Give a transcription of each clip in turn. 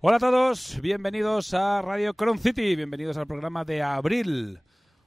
Hola a todos, bienvenidos a Radio Crown City, bienvenidos al programa de abril.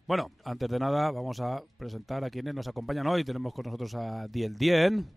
Bueno, antes de nada vamos a presentar a quienes nos acompañan hoy. Tenemos con nosotros a Diel Dien.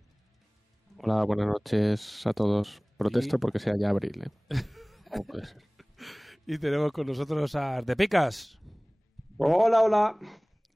Hola, buenas noches a todos. Protesto Y- porque sea ya abril. ¿eh? ¿Cómo puede ser? Y tenemos con nosotros a Ardepicas. Hola, hola.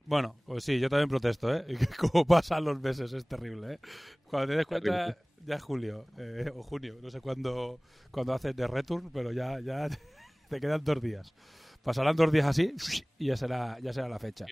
Bueno, pues sí, yo también protesto, ¿eh? Como pasan los meses, es terrible, ¿eh? Cuando te des cuenta, ya es julio eh, o junio, no sé cuándo, cuándo haces de return, pero ya, ya te quedan dos días. Pasarán dos días así y ya será, ya será la fecha.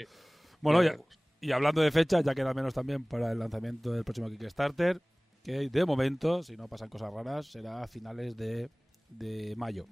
Bueno, ya, y hablando de fecha, ya queda menos también para el lanzamiento del próximo Kickstarter, que de momento, si no pasan cosas raras, será a finales de, de mayo.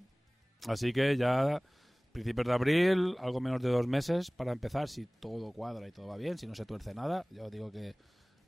Así que ya principios de abril, algo menos de dos meses para empezar, si todo cuadra y todo va bien, si no se tuerce nada. Ya os digo que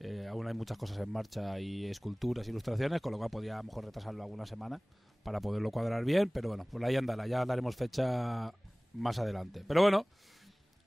eh, aún hay muchas cosas en marcha y esculturas, ilustraciones, con lo cual podría a lo mejor retrasarlo alguna semana para poderlo cuadrar bien, pero bueno, por ahí andará, ya daremos fecha más adelante. Pero bueno,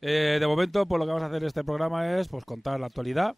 eh, de momento pues lo que vamos a hacer en este programa es pues contar la actualidad,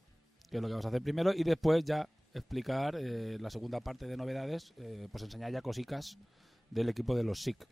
que es lo que vamos a hacer primero, y después ya explicar eh, la segunda parte de novedades, pues enseñar ya cosicas del equipo de los SIC,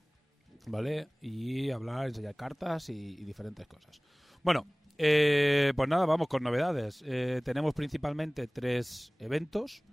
¿vale? Y hablar, enseñar cartas y diferentes cosas. Bueno, eh, pues nada, vamos con novedades. Eh, tenemos principalmente tres eventos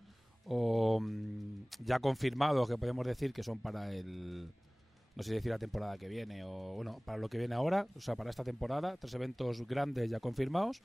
mm, ya confirmados que podemos decir que son para el no sé decir la temporada que viene o bueno, para lo que viene ahora, o sea, para esta temporada, tres eventos grandes ya confirmados.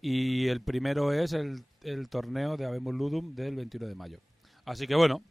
Y el primero es el, torneo de Abemus Ludum del 21 de mayo. Así que bueno,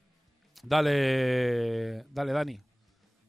dale, dale Dani.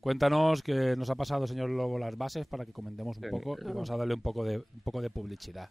Cuéntanos qué nos ha pasado, señor Lobo, las bases para que comentemos un Eh, poco y vamos a darle un poco de, un poco de publicidad.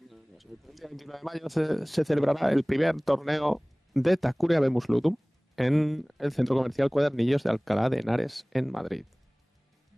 El día 29 de mayo se, se celebrará el primer torneo de Takure Abemus Ludum en el centro comercial Cuadernillos de Alcalá de Henares, en Madrid.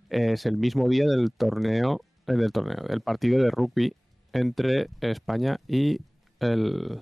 Es el mismo día del torneo, eh, del torneo, del partido de rugby entre España y el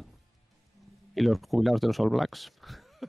y los jubilados de los All Blacks,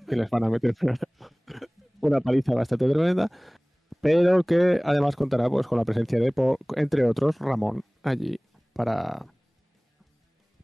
que les van a meter una paliza bastante tremenda, pero que además contará pues con la presencia de, entre otros, Ramón allí para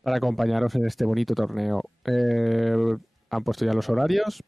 para acompañaros en este bonito torneo. Eh, han puesto ya los horarios.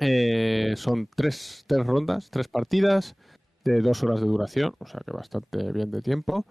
Eh, son tres, tres rondas, tres partidas de dos horas de duración, o sea que bastante bien de tiempo.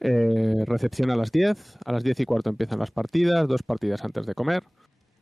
Eh, recepción a las 10, a las 10 y cuarto empiezan las partidas, dos partidas antes de comer,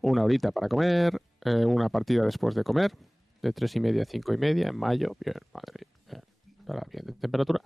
una horita para comer, eh, una partida después de comer, de tres y media a cinco y media en mayo, bien, madre, bien, estará bien de temperatura.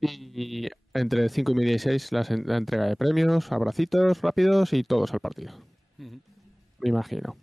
Y entre 5 y media y 6 la entrega de premios, abracitos rápidos y todos al partido. Me imagino.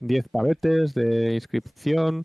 10 pavetes de inscripción.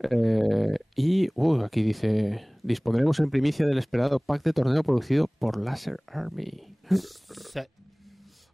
eh, y uh, aquí dice: Dispondremos en primicia del esperado pack de torneo producido por Laser Army.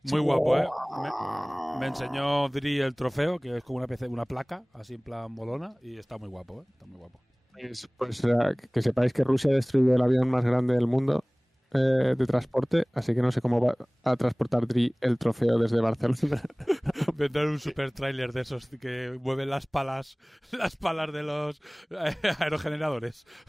Muy guapo, ¿eh? Me, me enseñó Dri el trofeo, que es como una, PC una placa, así en plan molona, y está muy guapo, ¿eh? Está muy guapo. Pues, pues, eh, que sepáis que Rusia ha destruido el avión más grande del mundo eh, de transporte, así que no sé cómo va a transportar Dri el trofeo desde Barcelona. Vendrán un super trailer de esos que mueven las palas, las palas de los eh, aerogeneradores.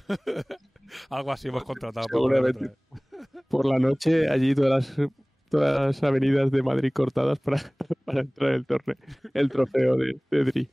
Algo así hemos contratado. por Seguramente. dentro, Por la noche, allí todas las, todas las avenidas de Madrid cortadas para, para entrar el, torne, el trofeo de, de Dri.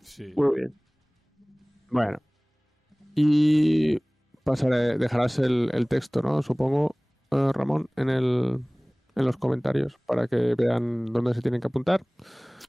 Sí. Muy bien. Bueno. Y pasaré, dejarás el, el texto, ¿no? Supongo, eh, Ramón, en el en los comentarios para que vean dónde se tienen que apuntar.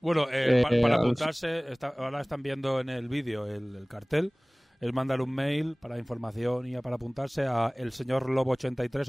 Bueno, eh, Eh, para apuntarse, está- ahora están viendo en el vídeo el, el cartel. Es mandar un mail para información y para apuntarse a el señor lobo83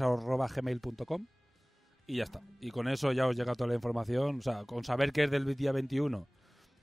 y ya está. Y con eso ya os llega toda la información. O sea, con saber que es del día 21,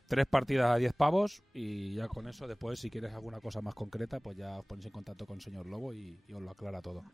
tres partidas a 10 pavos y ya con eso después, si quieres alguna cosa más concreta, pues ya os ponéis en contacto con el señor Lobo y, y os lo aclara todo.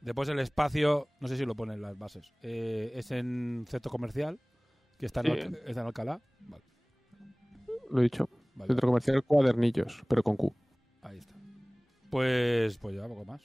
Después el espacio, no sé si lo pone en las bases, eh, es en centro comercial, que está en, Sí. Alca- está en Alcalá. Vale, Lo he dicho. vale, Centro comercial Cuadernillos, pero con Q. ahí está. Pues, pues ya poco más.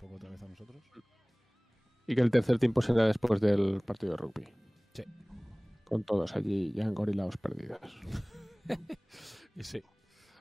Pongo otra vez a nosotros. Y que el tercer tiempo será después del partido de rugby. Sí. Con todos allí ya engorilados perdidos. Y sí.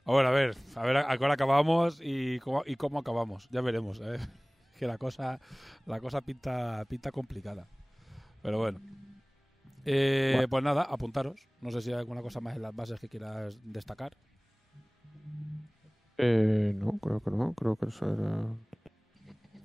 Ahora, a ver, a ver a hora acabamos y cómo, y cómo acabamos. Ya veremos. ¿eh? Que la cosa, la cosa pinta, pinta complicada. Pero bueno. Eh, Bueno. Pues nada, apuntaros. No sé si hay alguna cosa más en las bases que quieras destacar. Eh, no, creo que no. Creo que eso era.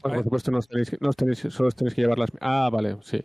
Bueno, ver. por supuesto, no os tenéis, que- no os tenéis, solo os tenéis que llevar las. Ah, vale, sí.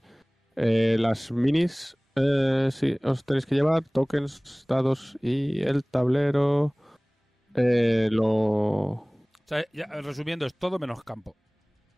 Eh, las minis, eh, sí, os tenéis que llevar tokens, dados y el tablero. Eh, lo. O sea, ya, resumiendo, es todo menos campo.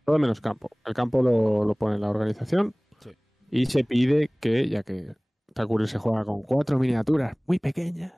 Todo menos campo. El campo lo, lo pone la organización. Sí. Y se pide que, ya que Takuri se juega con cuatro miniaturas muy pequeñas,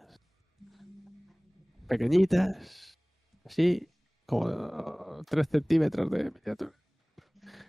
pequeñitas, así, como 3 centímetros de miniatura,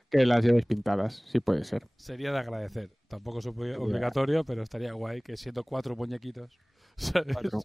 que las llevéis pintadas, sí puede ser. Sería de agradecer. Tampoco es obligatorio, pero estaría guay que siendo cuatro muñequitos, ¿sabes? Cuatro.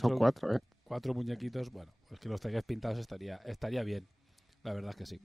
Son cuatro, ¿eh? Cuatro muñequitos, bueno, pues que los tengáis pintados estaría, estaría bien. La verdad es que sí.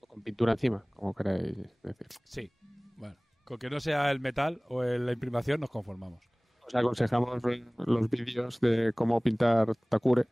O Con pintura encima, como queráis decir. Sí. Bueno, con que no sea el metal o la imprimación nos conformamos. Os aconsejamos los vídeos de cómo pintar Takure.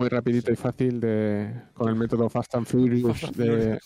Muy rapidito y fácil de con el método Fast and Furious Fast de.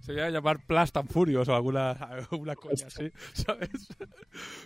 Se iba a llamar Plast and Furious o alguna, alguna coña así, ¿sabes?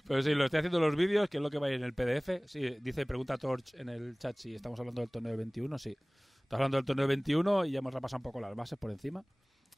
Pero sí, lo estoy haciendo en los vídeos, que es lo que va a ir en el PDF. Sí, dice pregunta Torch en el chat si estamos hablando del torneo 21. Sí, estamos hablando del torneo 21 y ya hemos repasado un poco las bases por encima.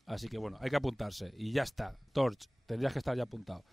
Así que bueno, hay que apuntarse. Y ya está. Torch, tendrías que estar ya apuntado.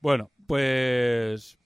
Bueno, pues.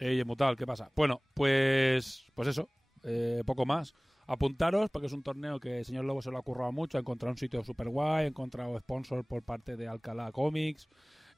Ey, Mutal, ¿qué pasa? Bueno, pues. Pues eso. Eh, poco más. Apuntaros, porque es un torneo que el señor Lobo se lo ha currado mucho. Ha encontrado un sitio super guay, ha encontrado sponsor por parte de Alcalá Comics.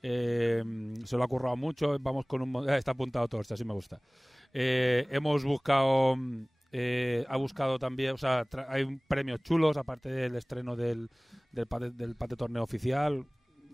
eh, se lo ha currado mucho. Vamos con un. ah, está apuntado Torch, así me gusta. Eh, hemos buscado. eh, ha buscado también, o sea, hay premios chulos, aparte del estreno del, del, pate, del pate torneo oficial.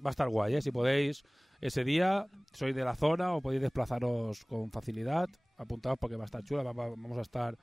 Va a estar guay, ¿eh? Si podéis, ese día, sois de la zona o podéis desplazaros con facilidad, apuntaos porque va a estar chula. va- va- Vamos a estar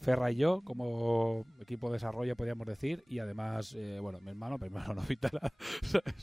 Ferra y yo como equipo de desarrollo, podríamos decir, y además, eh, bueno, mi hermano, mi hermano no pinta nada, ¿sabes?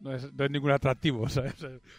No es, no es ningún atractivo, ¿sabes?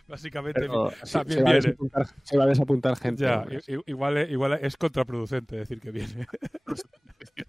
Básicamente, Pero se, también se va a viene. desapuntar, se va a desapuntar gente. Ya, igual, es- igual es contraproducente decir que viene.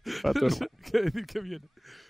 Decir que.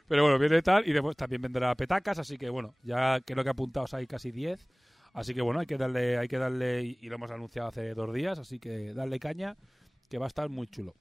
Pero bueno, viene tal y después también vendrá Petacas, así que bueno, ya creo que apuntados hay casi 10. Así que bueno, hay que darle, hay que darle, y lo hemos anunciado hace dos días, así que darle caña, que va a estar muy chulo.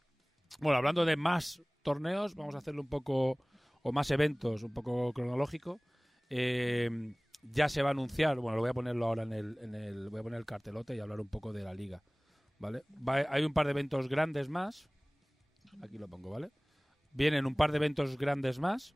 Bueno, hablando de más torneos, vamos a hacerlo un poco, o más eventos, un poco cronológico. Eh, ya se va a anunciar, bueno, lo voy a ponerlo ahora en el, en el, voy a poner el cartelote y hablar un poco de la liga, ¿vale? Va- hay un par de eventos grandes más, aquí lo pongo, ¿vale? Vienen un par de eventos grandes más.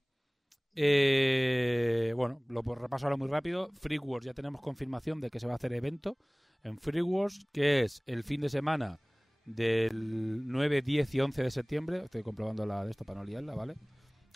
Eh, bueno, lo pues repaso ahora muy rápido. Free Wars, ya tenemos confirmación de que se va a hacer evento en Free Wars, que es el fin de semana del 9, 10 y 11 de septiembre. Estoy comprobando la de esto para no liarla, ¿vale?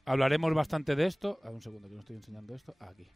hablaremos bastante de esto. A un segundo que no estoy enseñando esto. Aquí.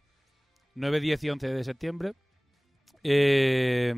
9, 10 y 11 de septiembre. Eh,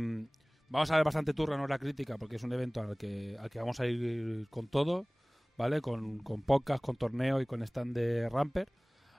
vamos a ver bastante turra en hora crítica porque es un evento al que, al que vamos a ir con todo, ¿vale? Con, con podcast, con torneo y con stand de Ramper.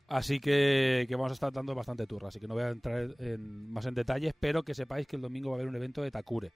Así que, que vamos a estar dando bastante turra. Así que no voy a entrar en, más en detalles, pero que sepáis que el domingo va a haber un evento de Takure.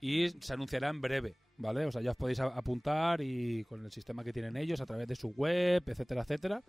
Y se anunciará en breve, ¿vale? O sea, ya os podéis apuntar y con el sistema que tienen ellos a través de su web, etcétera, etcétera.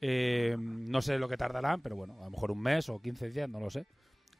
Eh, no sé lo que tardarán, pero bueno, a lo mejor un mes o 15 días, no lo sé.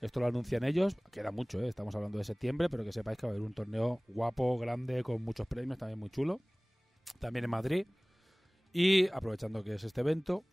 Esto lo anuncian ellos, queda mucho, ¿eh? estamos hablando de septiembre, pero que sepáis que va a haber un torneo guapo, grande, con muchos premios, también muy chulo. También en Madrid. Y aprovechando que es este evento.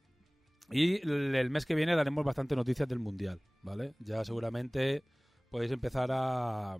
Y el mes que viene daremos bastante noticias del Mundial, ¿vale? Ya seguramente podéis empezar a...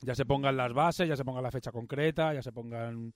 Ya se pongan las bases, ya se ponga la fecha concreta, ya se pongan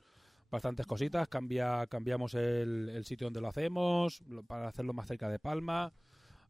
bastantes cositas. Cambia, cambiamos el, sitio donde lo hacemos para hacerlo más cerca de Palma.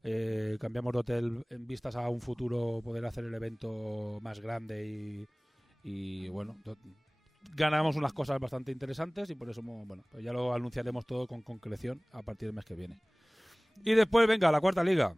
Eh, cambiamos de hotel en vistas a un futuro poder hacer el evento más grande y, y bueno, ganamos unas cosas bastante interesantes y por eso bueno, pues ya lo anunciaremos todo con concreción a partir del mes que viene. Y después, venga, la cuarta liga.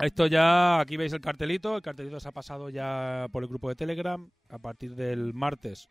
Esto ya, aquí veis el cartelito, el cartelito se ha pasado ya por el grupo de Telegram, a partir del martes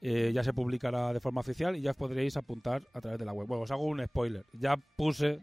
eh, ya se publicará de forma oficial y ya os podréis apuntar a través de la web. Bueno, os hago un spoiler, ya puse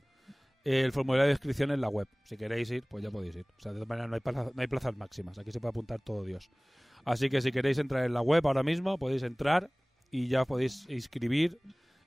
el formulario de inscripción en la web, si queréis ir, pues ya podéis ir. O sea, de todas maneras no hay, plaza- no hay plazas máximas, aquí se puede apuntar todo Dios. Así que si queréis entrar en la web ahora mismo, podéis entrar y ya podéis inscribir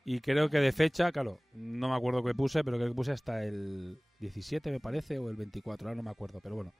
y creo que de fecha, claro, no me acuerdo qué puse, pero creo que puse hasta el 17, me parece, o el 24, ahora no me acuerdo, pero bueno.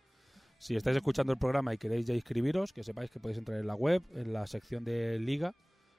Si estáis escuchando el programa y queréis ya inscribiros, que sepáis que podéis entrar en la web, en la sección de Liga,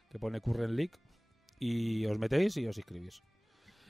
que pone Current League, y os metéis y os inscribís.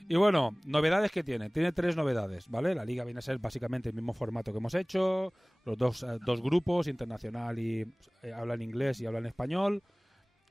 Y bueno, novedades que tiene. Tiene tres novedades, ¿vale? La liga viene a ser básicamente el mismo formato que hemos hecho. Los dos, eh, dos grupos, internacional y eh, hablan inglés y hablan español.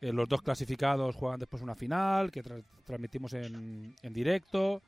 Eh, los dos clasificados juegan después una final que tra- transmitimos en, en directo.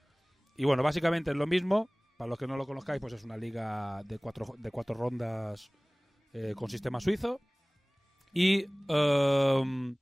Y bueno, básicamente es lo mismo. Para los que no lo conozcáis, pues es una liga de cuatro, de cuatro rondas eh, con sistema suizo. Y em,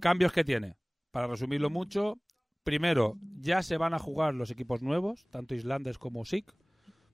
cambios que tiene. Para resumirlo mucho, primero, ya se van a jugar los equipos nuevos, tanto Islanders como SIC,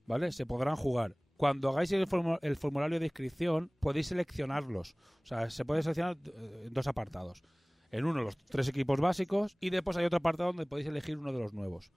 ¿vale? Se podrán jugar. Cuando hagáis el, el formulario de inscripción, podéis seleccionarlos. O sea, se puede seleccionar eh, en dos apartados. En uno, los tres equipos básicos, y después hay otro apartado donde podéis elegir uno de los nuevos.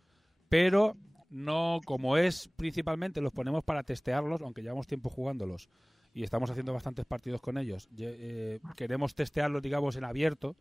Pero no, como es principalmente, los ponemos para testearlos, aunque llevamos tiempo jugándolos y estamos haciendo bastantes partidos con ellos. eh, queremos testearlos, digamos, en abierto,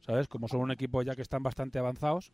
¿sabes? Como son un equipo ya que están bastante avanzados.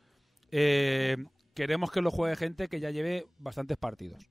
Eh, queremos que lo juegue gente que ya lleve bastantes partidos,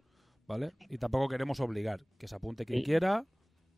¿vale? Y tampoco queremos obligar, que se apunte quien Y- quiera.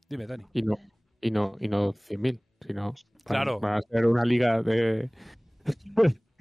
Dime, Dani. Y no, y no, y no 100.000, sino Claro. va a ser una liga de,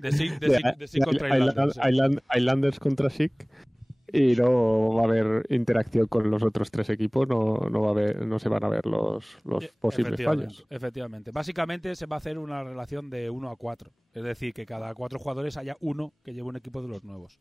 De contra Island- Islanders, sí. Island- Islanders contra SIC y no va a haber interacción con los otros tres equipos, no, no va a haber, no se van a ver los, los Eh, posibles efectivamente, fallos. Efectivamente. Básicamente se va a hacer una relación de 1 a 4. Es decir, que cada cuatro jugadores haya uno que lleve un equipo de los nuevos.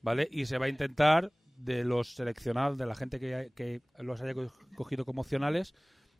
¿Vale? Y se va a intentar de los seleccionados, de la gente que, que los haya co- cogido como opcionales,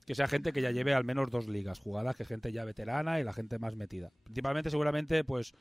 que sea gente que ya lleve al menos dos ligas jugadas, que gente ya veterana y la gente más metida. Principalmente, seguramente, pues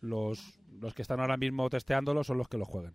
los, los que están ahora mismo testeándolo son los que lo jueguen.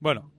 Bueno,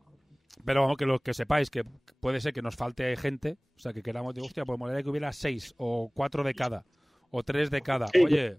pero vamos, que, lo, que sepáis que puede ser que nos falte gente, o sea, que queramos, digo, hostia, pues molaría que hubiera seis o cuatro de cada, o tres de cada. Oye,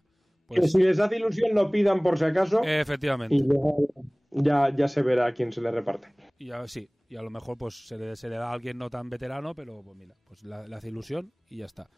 Que pues si les hace ilusión lo pidan por si acaso efectivamente. y luego ya, ya se verá a quién se le reparte. Y a, sí, y a lo mejor pues se le, se le da a alguien no tan veterano, pero pues mira, pues le hace ilusión y ya está.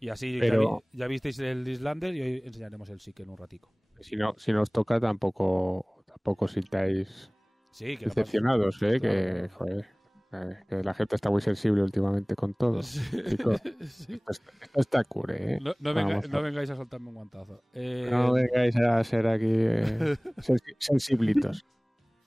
Y así ya Pero- vi- ya, visteis el Islander y hoy enseñaremos el SIC en un ratico. Si no, si nos toca tampoco, tampoco sintáis Sí, que no pasa- decepcionados, ¿eh? Claro. que, joder, eh, que la gente está muy sensible últimamente con todo. Sí. Chicos, Sí. esto, está- esto está cure, ¿eh? No, no venga- Vamos a- no vengáis a soltarme un guantazo. Eh, No vengáis a ser aquí eh, sensi- sensiblitos.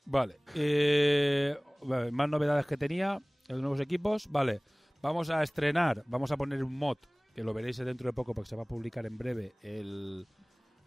Vale. eh, vale, más novedades que tenía, los nuevos equipos. Vale. Vamos a estrenar, vamos a poner un mod, que lo veréis dentro de poco porque se va a publicar en breve, el,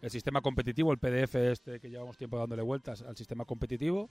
el sistema competitivo, el PDF este que llevamos tiempo dándole vueltas al sistema competitivo.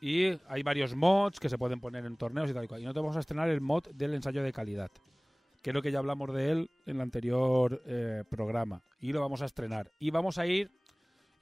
Y hay varios mods que se pueden poner en torneos y tal y cual. Y nosotros vamos a estrenar el mod del ensayo de calidad. Creo que ya hablamos de él en el anterior eh, programa. Y lo vamos a estrenar. Y vamos a ir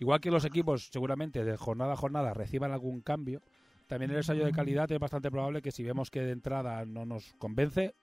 igual que los equipos seguramente de jornada a jornada reciban algún cambio, también el ensayo de calidad es bastante probable que si vemos que de entrada no nos convence,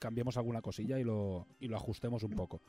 cambiemos alguna cosilla y lo, y lo ajustemos un poco.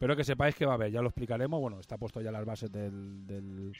Pero que sepáis que va a haber, ya lo explicaremos, bueno, está puesto ya las bases de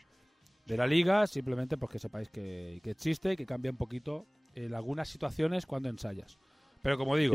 la liga, simplemente pues que sepáis que, existe y que cambia un poquito en algunas situaciones cuando ensayas. Pero como digo,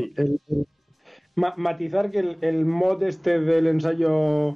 matizar que el mod este del ensayo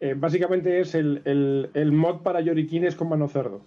eh, básicamente es el, el- mod para lloriquines con mano cerdo.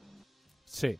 Sí,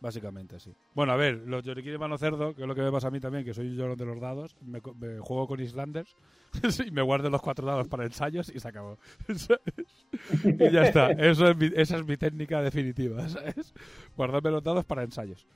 básicamente sí. Bueno, a ver, los lloriquines mano cerdo, que es lo que me pasa a mí también, que soy un llorón de los dados, me, me juego con Islanders y me guardo los cuatro dados para ensayos y se acabó. y ya está, Eso es mi- esa es mi técnica definitiva, ¿sabes? Guardarme los dados para ensayos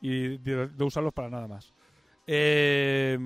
y no usarlos para nada más. Eh,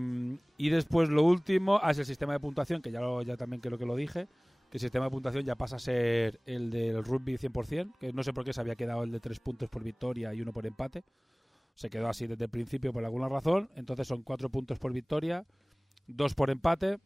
y después lo último, ah, es el sistema de puntuación, que ya, lo- ya también creo que lo dije, el sistema de puntuación ya pasa a ser el del rugby 100%, que no sé por qué se había quedado el de tres puntos por victoria y uno por empate. Se quedó así desde el principio por alguna razón. Entonces son cuatro puntos por victoria, dos por empate,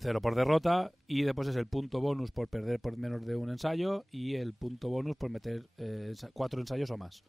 cero por derrota y después es el punto bonus por perder por menos de un ensayo y el punto bonus por meter eh, cuatro ensayos o más.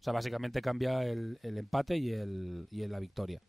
O sea, básicamente cambia el, empate y, el, y la victoria.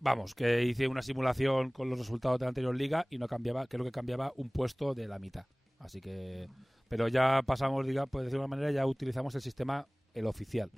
Vamos, que hice una simulación con los resultados de la anterior liga y no cambiaba, creo que cambiaba un puesto de la mitad. Así que, pero ya pasamos, diga, pues de decir de una manera, ya utilizamos el sistema, el oficial,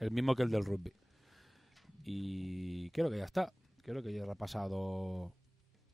el mismo que el del rugby. Y creo que ya está. Creo que ya he repasado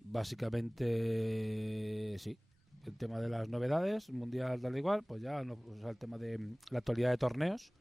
básicamente, sí, el tema de las novedades, mundial tal igual, pues ya no, el tema de la actualidad de torneos.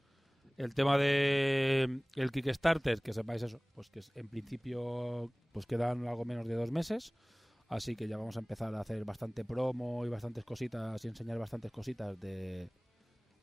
El tema de el Kickstarter, que sepáis eso, pues que es- en principio pues quedan algo menos de dos meses, así que ya vamos a empezar a hacer bastante promo y bastantes cositas y enseñar bastantes cositas de,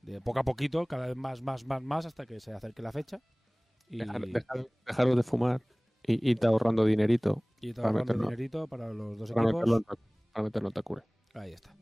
de poco a poquito, cada vez más, más, más, más, hasta que se acerque la fecha. Y, Dejar, dejar- dejaros de fumar y irte ahorrando dinerito y trabajando meterlo- dinerito para los dos para equipos. meterlo, para meterlo en Takure. Ahí está.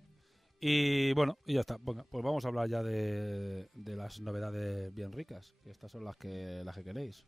Y bueno, y ya está. Venga, pues vamos a hablar ya de, de las novedades bien ricas, estas son las que las que queréis.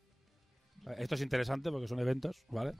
Esto es interesante porque son eventos, ¿vale?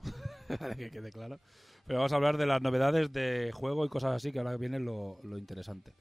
que quede claro. Pero vamos a hablar de las novedades de juego y cosas así, que ahora viene lo, lo interesante.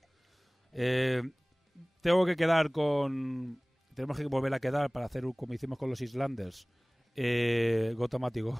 Eh, tengo que quedar con... Tenemos que volver a quedar para hacer como hicimos con los Islanders. Eh, Go Tamati Go.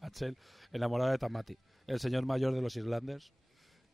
Axel, enamorado de Tamati. El señor mayor de los Islanders.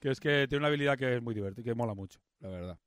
Que es que tiene una habilidad que es muy divertida, que mola mucho, la verdad.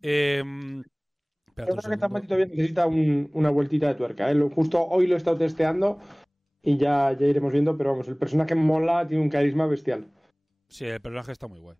Eh, Yo creo que. Tamati todavía necesita un- una vueltita de tuerca. ¿eh? Justo hoy lo he estado testeando y ya, ya iremos viendo, pero vamos, el personaje mola, tiene un carisma bestial. Sí, el personaje está muy guay.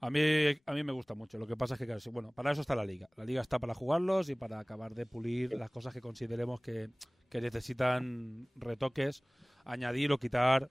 A mí, a mí me gusta mucho. Lo que pasa es que, claro, bueno, para eso está la liga. La liga está para jugarlos y para acabar de pulir las cosas que consideremos que, que necesitan retoques, añadir o quitar.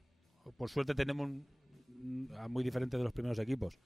Por suerte tenemos muy diferente de los primeros equipos.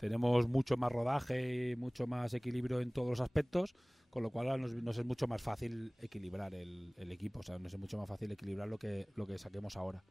Tenemos mucho más rodaje y mucho más equilibrio en todos los aspectos, con lo cual nos, es mucho más fácil equilibrar el, equipo. O sea, nos es mucho más fácil equilibrar lo que, lo que saquemos ahora.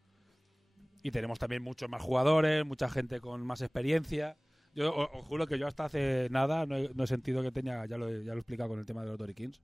Y tenemos también muchos más jugadores, mucha gente con más experiencia. Yo os, juro que yo hasta hace nada no he, sentido que tenía, ya lo, ya lo he explicado con el tema de los Dory Kings,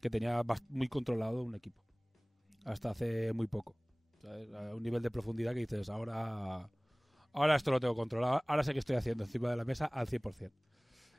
que tenía muy controlado un equipo. Hasta hace muy poco. un nivel de profundidad que dices, ahora, ahora esto lo tengo controlado, ahora sé que estoy haciendo encima de la mesa al 100%.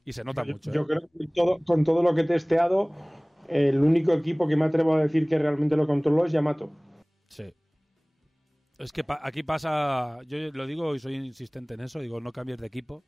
Y se nota mucho. Yo ¿eh? creo que todo- con todo lo que he testeado, el único equipo que me atrevo a decir que realmente lo controló es Yamato. Sí. Es que pa- aquí pasa, yo lo digo y soy insistente en eso, digo, no cambies de equipo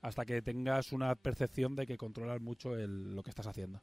hasta que tengas una percepción de que controlas mucho el- lo que estás haciendo.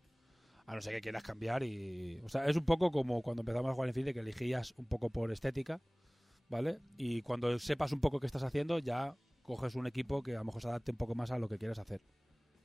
A no ser que quieras cambiar y... O sea, es un poco como cuando empezamos a jugar en FIFA, que elegías un poco por estética, ¿vale? Y cuando sepas un poco qué estás haciendo, ya coges un equipo que a lo mejor se adapte un poco más a lo que quieres hacer.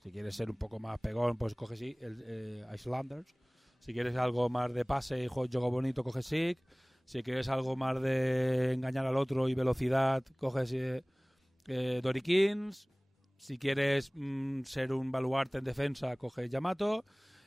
Si quieres ser un poco más pegón, pues coges el eh, Islanders. Si quieres algo más de pase y juego bonito, coges SIG. Si quieres algo más de engañar al otro y velocidad, coges eh, eh, Dory Kings. Si quieres mm, ser un baluarte en defensa, coges Yamato.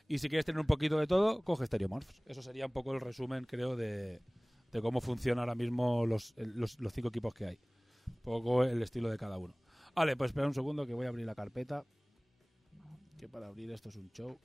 Y si quieres tener un poquito de todo, coges Stereomorphs. Eso sería un poco el resumen, creo, de, de cómo funcionan ahora mismo los, los, los cinco equipos que hay. Un poco el estilo de cada uno. Vale, pues espera un segundo que voy a abrir la carpeta. Que para abrir esto es un show.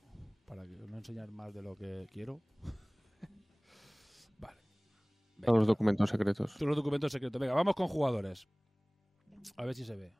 Para que no enseñar más de lo que quiero. vale. Todos los documentos secretos. Todos los documentos secretos. Venga, vamos con jugadores. A ver si se ve.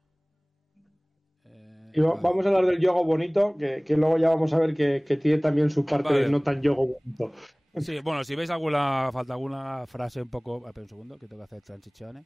Eh, Y va- vamos a hablar del yogo bonito, que, que luego ya vamos a ver que, que tiene también su parte Vale. de no tan yogo bonito. Sí, bueno, si veis alguna, falta alguna frase un poco, espera un segundo, que tengo que hacer transiciones.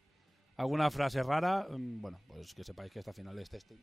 Alguna frase rara, mm, bueno, pues que sepáis que esta final es testing.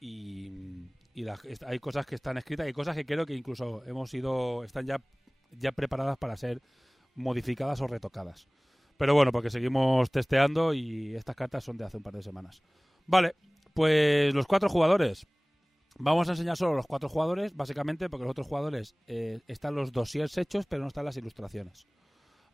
Y, y hay cosas que están escritas y cosas que creo que incluso hemos ido, están ya, ya preparadas para ser modificadas o retocadas. Pero bueno, porque seguimos testeando y estas cartas son de hace un par de semanas. Vale, pues los cuatro jugadores. Vamos a enseñar solo los cuatro jugadores, básicamente porque los otros jugadores eh, están los dossiers hechos, pero no están las ilustraciones.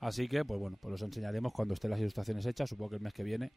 Así que, pues bueno, pues los enseñaremos cuando estén las ilustraciones hechas, supongo que el mes que viene.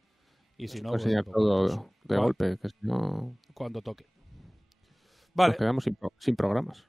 Y si no, pues, enseñar pues, todo pues, de golpe, que si no cuando toque. nos Vale, quedamos sin, sin programas.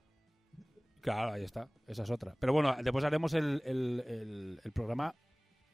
claro, ahí está, esa es otra. Pero bueno, después haremos el, el- el- el programa,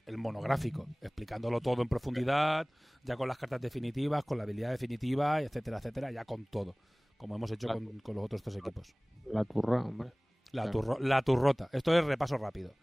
el monográfico, explicándolo todo en profundidad, ya con las cartas definitivas, con la habilidad definitiva, etcétera, etcétera, ya con todo, como hemos hecho con, con los otros tres equipos. La turra, hombre. La, Claro. turro- la turrota. Esto es repaso rápido.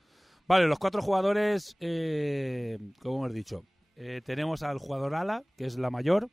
Vale, los cuatro jugadores, eh, como hemos dicho, eh, tenemos al jugador ala, que es la mayor.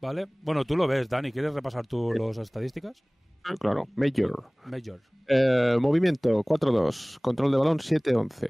¿Vale? Bueno, tú lo ves, Dani. ¿Quieres repasar tú las estadísticas? Ah, Claro, Major. Major. Eh, movimiento 4-2, control de balón 7-11,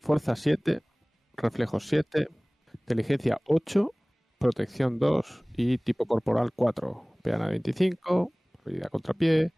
fuerza 7, reflejos 7, inteligencia 8, protección 2 y tipo corporal 4, peana 25, habilidad contrapié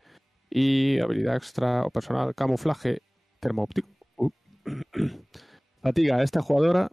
y habilidad extra o personal camuflaje termoóptico. Uh. Fatiga a esta jugadora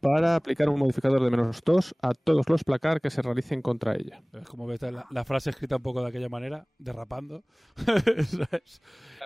para aplicar un modificador de menos 2 a todos los placar que se realicen contra ella. Es como ves la, la frase escrita un poco de aquella manera, derrapando. Es.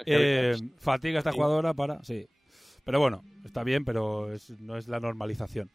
Eh, fatiga a esta jugadora para. Sí. Pero bueno, está bien, pero es- no es la normalización.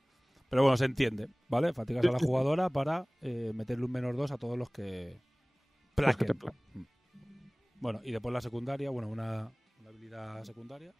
Pero bueno, se entiende, ¿vale? Fatigas a la jugadora para eh, meterle un menos 2 a todos los que. Los que te plaquen. Mm. Bueno, y después la secundaria, bueno, una, una habilidad secundaria.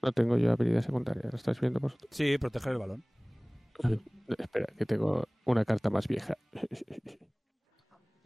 No tengo yo habilidad secundaria, ¿la estáis viendo vosotros? Sí, proteger el balón. Espera, que tengo una carta más vieja.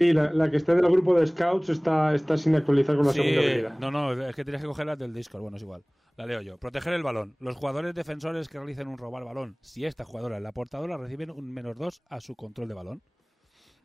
Sí, la, la que está del grupo de scouts está, está sin actualizar con la Sí, segunda habilidad. no, no, es que tienes que coger las del Discord. Bueno, es igual. La leo yo. Proteger el balón. Los jugadores defensores que realicen un robar balón, si esta jugadora es la portadora, reciben un menos 2 a su control de balón.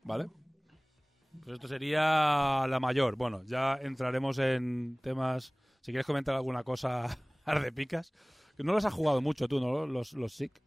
¿Vale? Pues esto sería la mayor. Bueno, ya entraremos en temas. Si quieres comentar alguna cosa, arde picas. Que no los has jugado mucho tú, ¿no? Los, los SIC.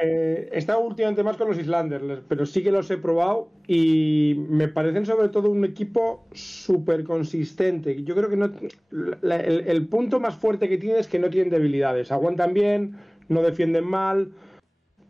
Eh, he estado últimamente más con los Islanders, pero sí que los he probado y me parecen sobre todo un equipo súper consistente. Yo creo que no, el, punto más fuerte que tiene es que no tienen debilidades. Aguantan bien, no defienden mal,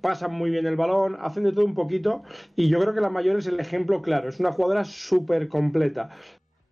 pasan muy bien el balón, hacen de todo un poquito y yo creo que la mayor es el ejemplo claro. Es una jugadora súper completa.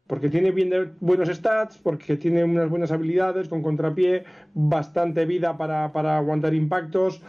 Porque tiene buenos stats, porque tiene unas buenas habilidades con contrapié, bastante vida para aguantar impactos.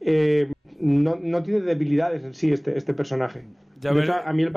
Eh, no, no tiene debilidades en sí este, este personaje. Ya hecho, a mí el,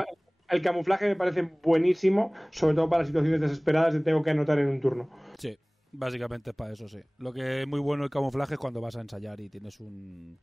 el camuflaje me parece buenísimo, sobre todo para situaciones desesperadas de tengo que anotar en un turno. Sí, básicamente es para eso, sí. Lo que es muy bueno el camuflaje es cuando vas a ensayar y tienes un,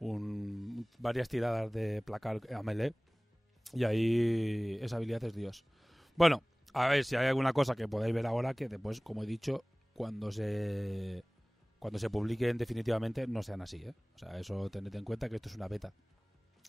un- varias tiradas de placar a melee y ahí esa habilidad es Dios. Bueno, a ver si hay alguna cosa que podáis ver ahora que después, como he dicho, cuando se cuando se publiquen definitivamente no sean así, ¿eh? O sea, eso tened en cuenta que esto es una beta.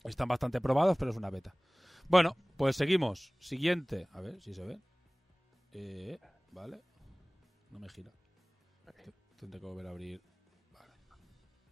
Están bastante probados, pero es una beta. Bueno, pues seguimos. Siguiente. A ver si se ve. Eh, vale. No me gira. Te- Tendré que volver a abrir. Vale.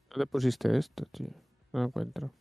¿Dónde pusiste esto, tío? No lo encuentro.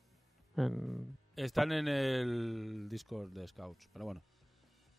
En... Están en el Discord de Scouts, pero bueno,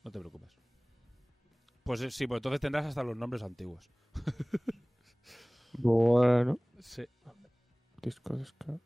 no te preocupes. Pues eh, sí, pues entonces tendrás hasta los nombres antiguos. Bueno, Sí. disco de Scouts.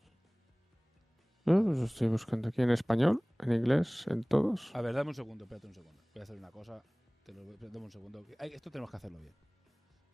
No, pues estoy buscando aquí en español, en inglés, en todos. A ver, dame un segundo, espérate un segundo. Voy a hacer una cosa. Te lo, dame un segundo. Ay, esto tenemos que hacerlo bien.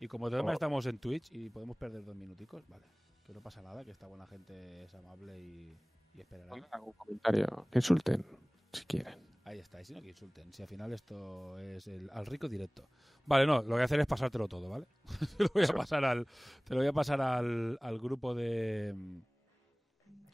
Y como además Oh. estamos en Twitch y podemos perder dos minuticos, vale. Que no pasa nada, que esta buena gente es amable y, y esperará. Algún comentario. Que insulten, si quieren. Ahí está, y si no que insulten. Si al final esto es el, al rico directo. Vale, no, lo que voy a hacer es pasártelo todo, ¿vale? te lo voy a pasar al. Te lo voy a pasar al, al grupo de.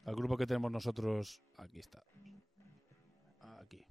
Al grupo que tenemos nosotros. Aquí está. Aquí.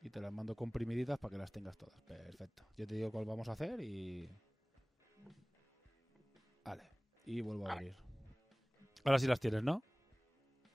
Y te las mando comprimiditas para que las tengas todas. Perfecto. Yo te digo cuál vamos a hacer y. Vale. Y vuelvo a abrir. Ahora sí las tienes, ¿no?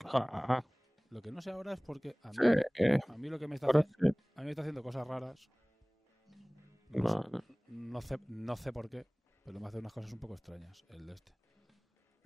Ah, Lo que no sé ahora es porque a mí, Sí, eh, a mí lo que me está haciendo, sí. a mí me está haciendo cosas raras. No, No, sé, no. sé, no sé por qué, pero me hace unas cosas un poco extrañas el de este.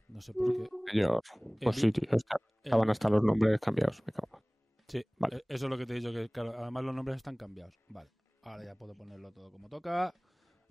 No sé por qué. Señor, pues El- sí, tío, está- estaban hasta los nombres cambiados. Me cago. Sí, Vale. e- eso es lo que te he dicho, que claro, además los nombres están cambiados. Vale, ahora ya puedo ponerlo todo como toca.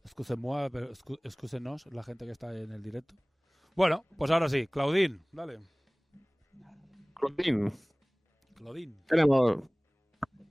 Excuse-moi, pero excu- excúsenos la gente que está en el directo. Bueno, pues ahora sí, Claudín, dale. Claudine, tenemos.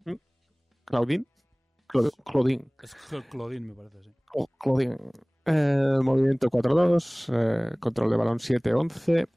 ¿Mm? ¿Claudine? Clau- Claudine. Es Cl- Claudín, me parece, sí. Cla- Claudine. Eh, movimiento 4-2, eh, control de balón 7-11,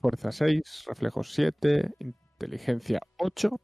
fuerza 6, reflejos 7, inteligencia 8,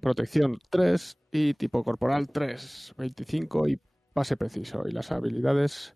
protección 3 y tipo corporal 3, 25 y pase preciso. Y las habilidades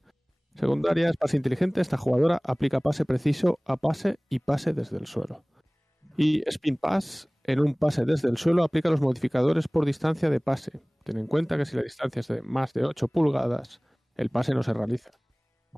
secundarias, pase inteligente, esta jugadora aplica pase preciso a pase y pase desde el suelo. Y spin pass, en un pase desde el suelo aplica los modificadores por distancia de pase. Ten en cuenta que si la distancia es de más de 8 pulgadas, el pase no se realiza.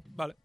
Vale.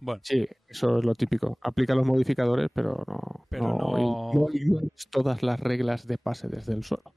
Bueno, Sí, eso es lo típico. Aplica los modificadores, pero no, Pero no, no- no ignores todas las reglas de pase desde el suelo.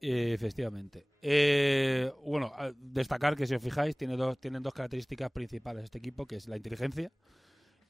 efectivamente. Eh, bueno, destacar que si os fijáis, tiene dos, tienen dos características principales este equipo, que es la inteligencia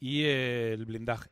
y el blindaje.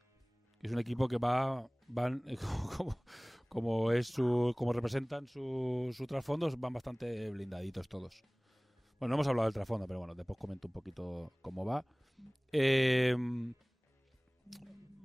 Es un equipo que va, van, como, es su, como representan su, su trasfondo, van bastante blindaditos todos. Bueno, no hemos hablado del trasfondo, pero bueno, después comento un poquito cómo va. Eh,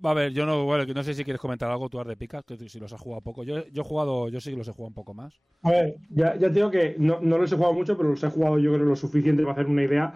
a ver, yo no, bueno, no sé si quieres comentar algo tú, de Picas, que si los has jugado poco. Yo, yo he jugado, yo sí que los he jugado un poco más. A ver, ya, ya te digo que no, no los he jugado mucho, pero los he jugado yo creo lo suficiente para hacer una idea.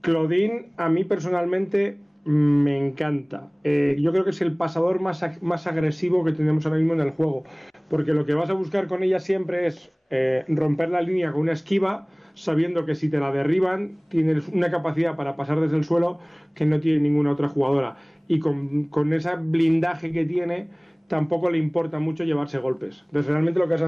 Claudine, a mí personalmente me encanta. Eh, yo creo que es el pasador más, más agresivo que tenemos ahora mismo en el juego. Porque lo que vas a buscar con ella siempre es eh, romper la línea con una esquiva, sabiendo que si te la derriban, tienes una capacidad para pasar desde el suelo que no tiene ninguna otra jugadora. Y con, con ese blindaje que tiene, tampoco le importa mucho llevarse golpes. Entonces, realmente lo que hace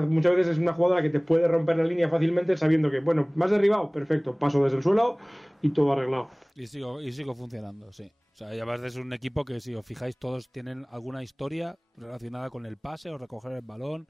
muchas veces es una jugadora que te puede romper la línea fácilmente sabiendo que, bueno, más derribado, perfecto, paso desde el suelo y todo arreglado. Y sigo, y sigo funcionando, sí. O sea, ya es un equipo que, si os fijáis, todos tienen alguna historia relacionada con el pase o recoger el balón.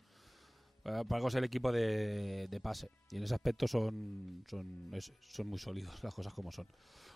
Para para algo es el equipo de, de pase. Y en ese aspecto son, son, son muy sólidos, las cosas como son.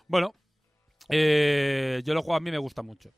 Bueno, eh, yo lo juego a mí me gusta mucho.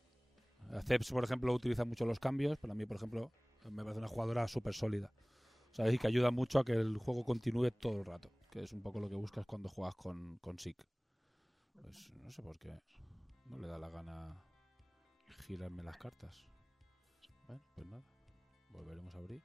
Ceps, por ejemplo, utiliza mucho los cambios, pero a mí, por ejemplo, me parece una jugadora súper sólida. ¿Sabes? Y que ayuda mucho a que el juego continúe todo el rato. Que es un poco lo que buscas cuando juegas con, con SIC. Pues no sé por qué no le da la gana girarme las cartas. Bueno, pues nada. Volveremos a abrir.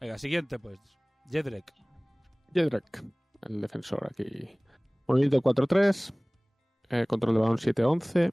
Venga, siguiente pues. Jedrek. Jedrek, el defensor aquí. Movimiento 4-3, eh, control de balón 7-11,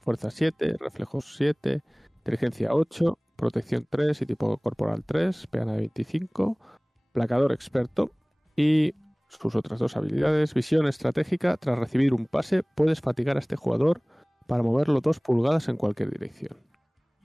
fuerza 7, reflejos 7, inteligencia 8, protección 3 y tipo corporal 3, peana de 25, placador experto y sus otras dos habilidades, visión estratégica, tras recibir un pase puedes fatigar a este jugador para moverlo dos pulgadas en cualquier dirección.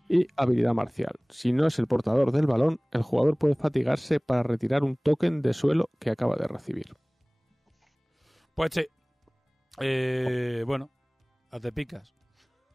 Y habilidad marcial. Si no es el portador del balón, el jugador puede fatigarse para retirar un token de suelo que acaba de recibir. Pues sí. Eh, bueno, a te picas.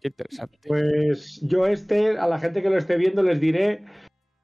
Qué interesante. Pues yo este, a la gente que lo esté viendo les diré,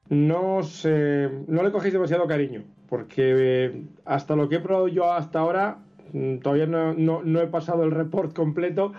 no, os, eh, no le cogéis demasiado cariño, porque eh, hasta lo que he probado yo hasta ahora, mm, todavía no, no- no he pasado el report completo,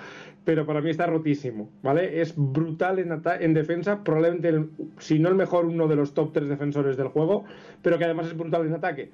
pero para mí está rotísimo, ¿vale? Es brutal en, ata- en defensa, probablemente, el- si no el mejor, uno de los top 3 defensores del juego, pero que además es brutal en ataque.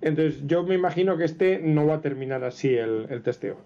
Entonces yo me imagino que este no va a terminar así el, el testeo.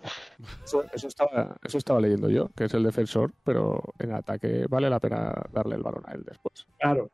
Eso, eso estaba, eso estaba leyendo yo, que es el defensor, pero en ataque vale la pena darle el balón a él después. Claro.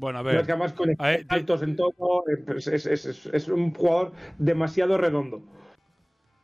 Bueno, a ver. que además con A ver, altos en todo, es, es- es- es- es un jugador demasiado redondo.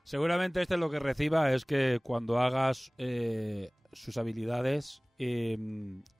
Seguramente este lo que reciba es que cuando hagas eh, sus habilidades eh,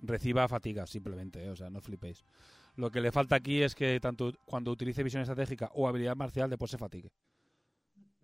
reciba fatiga simplemente, eh, o sea, no flipéis. Lo que le falta aquí es que tanto cuando utilice visión estratégica o habilidad marcial después se fatigue.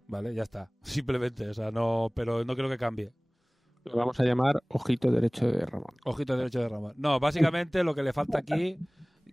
Vale, ya está. Simplemente, o sea, no, pero no creo que cambie. Lo vamos a llamar ojito derecho de Ramón. Ojito derecho de Ramón. No, básicamente lo que le falta aquí,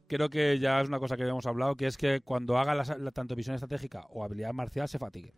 creo que ya es una cosa que habíamos hablado, que es que cuando haga la, la- tanto visión estratégica o habilidad marcial se fatigue.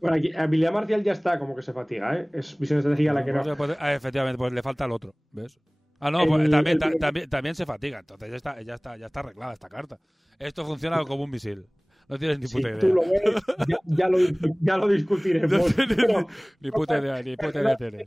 Bueno, aquí, habilidad marcial ya está como que se fatiga, ¿eh? Es visión estratégica la que no. Pues, ah, efectivamente, pues le falta el otro, ¿ves? Ah, no, pues también, el- ta- también, también se fatiga. Entonces ya está, ya, está, ya está arreglada esta carta. Esto funciona como un misil. No tienes ni Si puta tú idea. lo ves, ya, ya lo, ya lo discutiremos. No tienes Pero- ni, puta idea, ni puta idea tienes.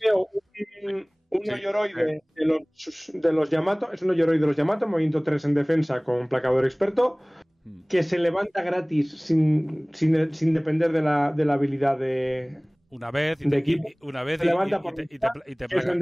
Un, un Sí. Oyoroide de los, de los Yamato, es un Oyoroide de los Yamato, movimiento 3 en defensa con placador experto, Mm. que se levanta gratis sin, sin, sin depender de la, de la habilidad de, Una vez y de te, equipo. y- una vez y, y- y te, y te, y te placa.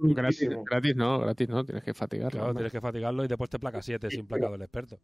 Gratis, no, gratis no, tienes que fatigarlo. Claro, tienes que fatigarlo y después te placa 7 sin placado el experto.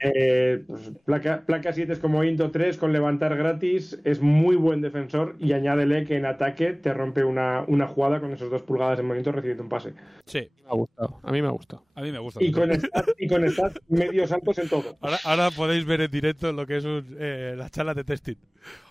Eh, pues, placa, placa 7 es como Into 3 con levantar gratis, es muy buen defensor y añádele que en ataque te rompe una, una jugada con esos dos pulgadas en movimiento recibiendo un pase. Sí, Me ha gustado, a mí me ha gustado. a mí me gusta. Y con stats, y con stats medios altos en todo. Ahora, ahora podéis ver en directo lo que es un, eh, las charlas de testing.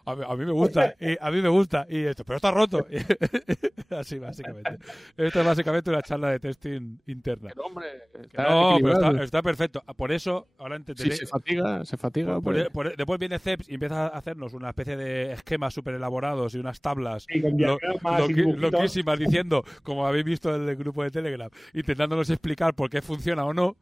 A mí, a mí me gusta, y a mí me gusta. Y esto, pero está roto. Así, básicamente. Esto es básicamente una charla de testing interna. Pero, hombre, está no, pero está, está perfecto. Por eso, ahora entenderéis. se fatiga, se fatiga. por- pues- por- después viene Ceps y empieza a hacernos una especie de esquemas súper elaborados y unas tablas lo- loqui- loquísimas diciendo, como habéis visto en el grupo de Telegram, intentándonos explicar por qué funciona o no.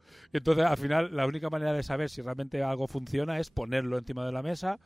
Y entonces, al final, la única manera de saber si realmente algo funciona es ponerlo encima de la mesa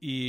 y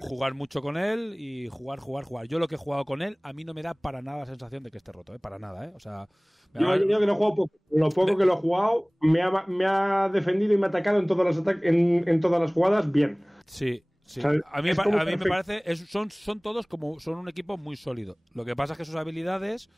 jugar mucho con él y jugar, jugar, jugar. Yo lo que he jugado con él, a mí no me da para nada la sensación de que esté roto, ¿eh? Para nada, ¿eh? O sea, Yo, da- yo que lo he jugado poco. Lo poco que lo he jugado me ha, me ha defendido y me ha atacado en todas las, en, en todas las jugadas bien. Sí, sí. O sea, a mí, a mí me parece, es- son, son todos como, son un equipo muy sólido. Lo que pasa es que sus habilidades,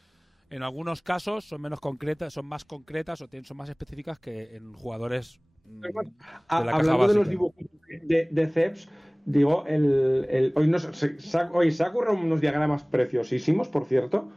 en algunos casos, son menos concretas, son más concretas o tienen, son más específicas que en jugadores mm, de la hablando de los dibujos de, de Ceps, digo, el, el- hoy, nos, se, hoy se ha currado unos diagramas preciosísimos, por cierto,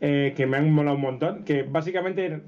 eh, que me han molado un montón, que básicamente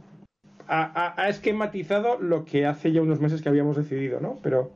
ha- ha esquematizado lo que hace ya unos meses que habíamos decidido, ¿no? Pero,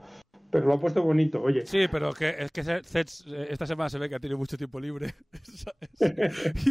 pero lo ha puesto bonito, oye. Sí, pero que, es que Zets eh, esta semana se ve que ha tenido mucho tiempo libre ¿sabes?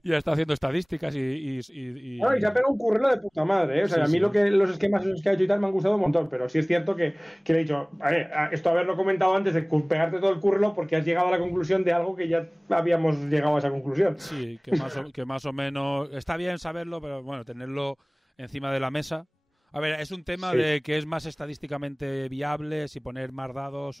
y, y está haciendo estadísticas y... y, y- y- No, y se ha pegado un currelo de puta madre, ¿eh? O sea, Sí, a mí sí. lo que los esquemas esos que ha hecho y tal me han gustado un montón, pero sí es cierto que, que le he dicho, a ver, esto haberlo comentado antes de pegarte todo el currelo porque has llegado a la conclusión de algo que ya habíamos llegado a esa conclusión. Sí, que más, o, que más o menos... Está bien saberlo, pero bueno, tenerlo encima de la mesa. A ver, es un tema Sí. de que es más estadísticamente viable si poner más dados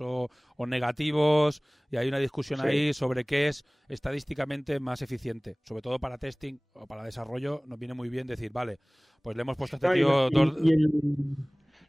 o, o negativos y hay una discusión Sí. ahí sobre qué es estadísticamente más eficiente. Sobre todo para testing o para desarrollo nos viene muy bien decir, vale, pues le hemos puesto a este tío y- dos... y el-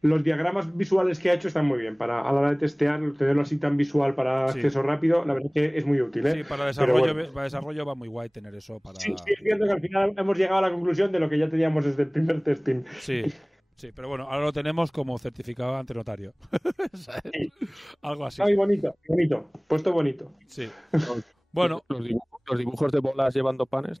los diagramas visuales que ha hecho están muy bien. Para a la hora de testear, tenerlo así tan visual para Sí. acceso rápido, la verdad es que es muy útil. ¿eh? Sí, para desarrollo, bueno. para desarrollo va muy guay tener eso para... Sí, sí, es cierto que al final hemos llegado a la conclusión de lo que ya teníamos desde el primer testing. Sí, sí, pero bueno, ahora lo tenemos como certificado ante notario. Algo así. Ay, bonito, bonito, puesto bonito. Sí. Bueno, Los dibujos, los dibujos de bolas llevando panes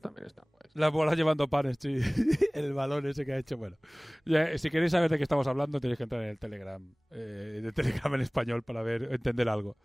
también están guays. las bolas llevando panes, sí. El balón ese que ha hecho, bueno. Ya, si queréis saber de qué estamos hablando, tenéis que entrar en el Telegram, eh, de Telegram en español para ver, entender algo.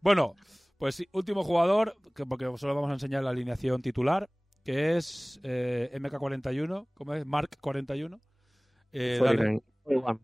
Bueno, pues sí, último jugador, que porque solo vamos a enseñar la alineación titular, que es eh, MK41, ¿cómo es? Mark 41. Eh, dale, 49, 41.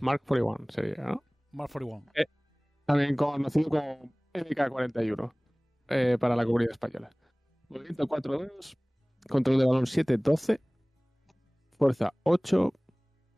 Mark 41 sería, ¿no? Mark 41. También conocido como MK41 eh, para la comunidad española. Movimiento 4-2, control de balón 7-12, fuerza 8,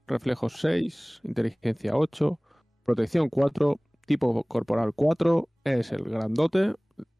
reflejos 6, inteligencia 8, protección 4, tipo corporal 4, es el grandote,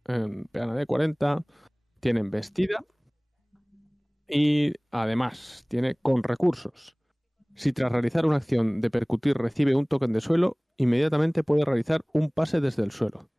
en peana de 40, tiene embestida y además tiene con recursos. Si tras realizar una acción de percutir recibe un token de suelo, inmediatamente puede realizar un pase desde el suelo.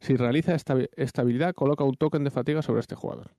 Si realiza esta, esta habilidad, coloca un token de fatiga sobre este jugador.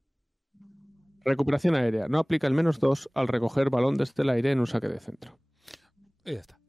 Recuperación aérea. No aplica el menos 2 al recoger balón desde el aire en un saque de centro. Y ya está.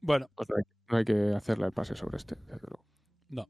Bueno, Pues no, hay, no hay que hacerle el pase sobre este, desde luego. No.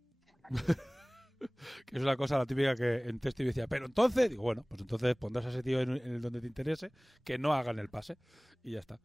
que es una cosa la típica que en yo decía, pero entonces, digo, bueno, pues entonces pondrás a ese tío en, el donde te interese, que no hagan el pase y ya está.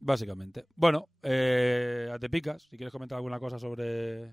Básicamente. Bueno, eh, te picas, si quieres comentar alguna cosa sobre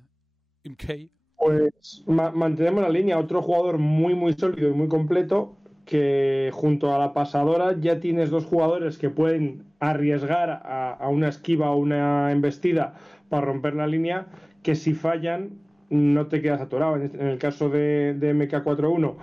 MK. Pues ma- mantenemos la línea. Otro jugador muy, muy sólido y muy completo. Que junto a la pasadora ya tienes dos jugadores que pueden arriesgar a una esquiva o una embestida para romper la línea. Que si fallan, no te quedas atorado. En, este- el caso de, de MK41,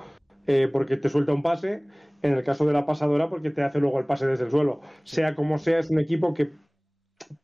eh, porque te suelta un pase. en el caso de la pasadora porque te hace luego el pase desde el suelo. Sea como sea, es un equipo que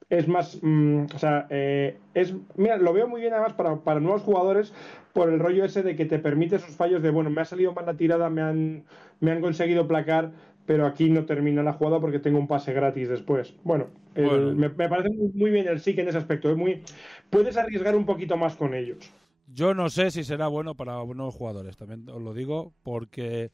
es más, mm, o sea, eh, es, mira, lo veo muy bien además para, para, nuevos jugadores por el rollo ese de que te permite esos fallos de, bueno, me ha salido mal la tirada, me han, me han conseguido placar, pero aquí no termina la jugada porque tengo un pase gratis después. Bueno, el. Me, me parece muy, muy bien el SIC en ese aspecto, es muy, puedes arriesgar un poquito más con ellos. Yo no sé si será bueno para buenos jugadores, también os lo digo, porque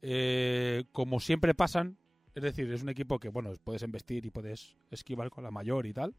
eh, como siempre pasan, es decir, es un equipo que, bueno, puedes investir y puedes esquivar con la mayor y tal,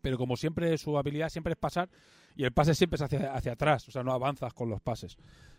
pero como siempre su habilidad siempre es pasar y el pase siempre es hacia, hacia atrás, o sea, no avanzas con los pases.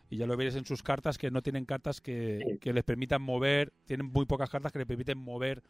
Y ya lo veréis en sus cartas que no tienen cartas que, Sí. que les permitan mover, tienen muy pocas cartas que les permiten mover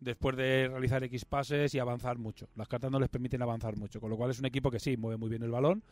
después de realizar X pases y avanzar mucho. Las cartas no les permiten avanzar mucho, con lo cual es un equipo que sí, mueve muy bien el balón,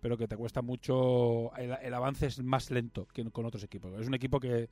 pero que te cuesta mucho, el, el avance es más lento que con otros equipos. Es un equipo que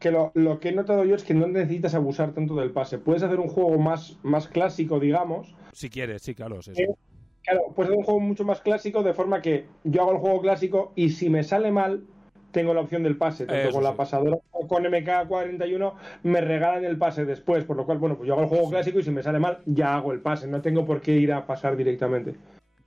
Que lo, lo que he notado yo es que no necesitas abusar tanto del pase. Puedes hacer un juego más, más clásico, digamos. si quieres, sí, claro, es eso. Claro, puedes hacer un juego mucho más clásico de forma que yo hago el juego clásico y si me sale mal, tengo la opción del pase. Tanto Eso con la pasadora o con MK41 me regalan el pase después. Por lo cual, bueno, pues yo hago el juego clásico y si me sale mal, ya hago el pase. No tengo por qué ir a pasar directamente.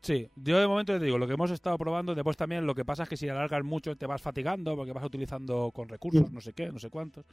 Sí, yo de momento te digo, lo que hemos estado probando, después también lo que pasa es que si alargas mucho te vas fatigando porque vas utilizando con recursos, no sé qué, no sé cuántos,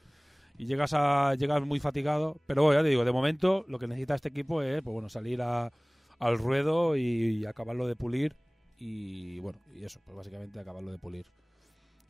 y llegas a llegas muy fatigado. Pero bueno, ya te digo, de momento lo que necesita este equipo es, pues bueno, salir a- al ruedo y, y acabarlo de pulir y bueno, y eso, pues básicamente acabarlo de pulir.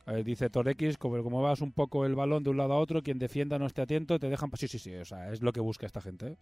A ver, dice Torex, como, como vas un poco el balón de un lado a otro, quien defienda no esté atento, te dejan... Sí, sí, sí, o sea, es lo que busca esta gente. ¿eh?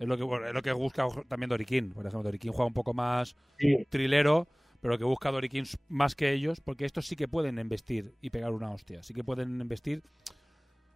Es lo que, bueno, es lo que busca también Doriquín. Por ejemplo, Doriquín juega un poco más Sí. trilero, pero que busca Doriquín más que ellos, porque estos sí que pueden investir y pegar una hostia. Sí que pueden investir.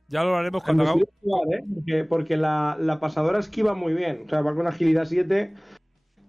Ya lo haremos cuando hagamos. ¿eh? Porque, porque la, la pasadora esquiva muy bien. O sea, va con agilidad 7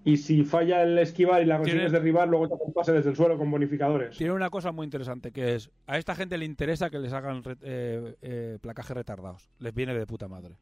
y si falla el esquivar y la consigues Tiene- derribar, luego te pase desde el suelo con bonificadores. Tiene una cosa muy interesante que es: a esta gente le interesa que les hagan re- eh, eh, placajes retardados. Les viene de puta madre.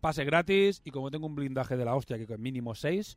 Pase gratis y como tengo un blindaje de la hostia, que con mínimo 6,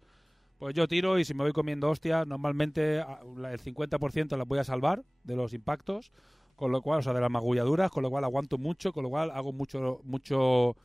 pues yo tiro y si me voy comiendo hostia, normalmente el 50% las voy a salvar de los impactos, con lo cual, o sea, de las magulladuras, con lo cual aguanto mucho, con lo cual hago mucho, mucho,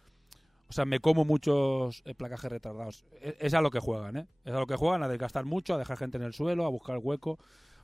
o sea, me como muchos eh, placajes retardados. Es, es a lo que juegan, ¿eh? Es a lo que juegan, a desgastar mucho, a dejar gente en el suelo, a buscar hueco.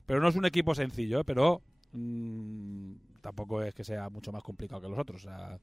Pero no es un equipo sencillo, ¿eh? Pero mm, tampoco es que sea mucho más complicado que los otros. O sea,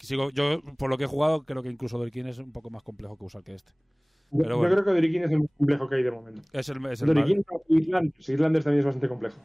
sigo, yo, por lo que he jugado, creo que incluso Doriquín es un poco más complejo que usar que este. Yo- pero yo bueno. creo que Doriquín es el más complejo que hay de momento. Es el, es el Doriquín Islanders. Islanders también es bastante complejo.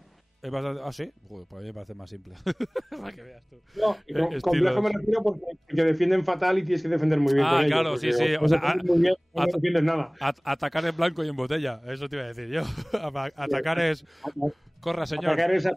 Es bastante- ah, sí. Joder, pues a mí me parece más simple. Para que veas tú. No, y con- complejo me refiero porque, porque defienden fatal y tienes que defender muy bien. Ah, con claro, sí, sí, o sea, bien, no defiendes nada. At- atacar en blanco y en botella. Eso te iba a decir yo. atacar es. Corra, señor. Atacar es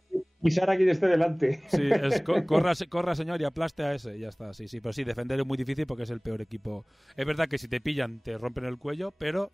pisar a quien esté delante. Sí, es co- corra, se- corra, señor, y aplaste a ese. Y ya está. Sí, sí. Pero sí, defender es muy difícil porque es el peor equipo. Es verdad que si te pillan, te rompen el cuello, pero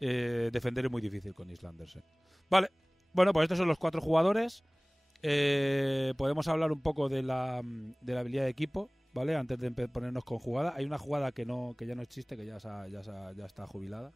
eh, defender es muy difícil con Islanders. eh. Vale. Bueno, pues estos son los cuatro jugadores. Eh, podemos hablar un poco de la, mm, de la habilidad de equipo, ¿vale? Antes de ponernos con jugada. Hay una jugada que no que ya no existe, que ya, se ya, se ya está jubilada.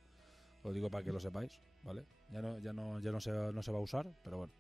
Lo digo para que lo sepáis, ¿vale? Ya no, ya no, ya no, se, no se va a usar, pero bueno.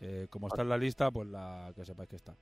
Eh, como está en la lista, pues la que sepáis que está.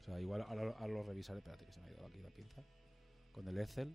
O sea, igual ahora, ahora lo revisaré. Espérate que se me ha ido aquí la pinza. Con el Excel.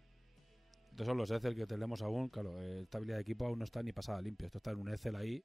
Estos son los Excel que tenemos aún. Claro, eh, esta habilidad de equipo aún no está ni pasada limpio. Esto está en un Excel ahí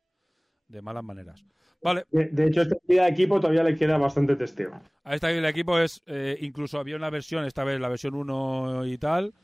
de malas maneras. Vale, De, de hecho, esta unidad de equipo todavía le queda bastante testeo. a esta habilidad de equipo es. eh, incluso había una versión, esta vez la versión 1 y tal.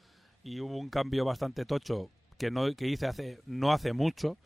Y hubo un cambio bastante tocho que no que hice hace no hace mucho.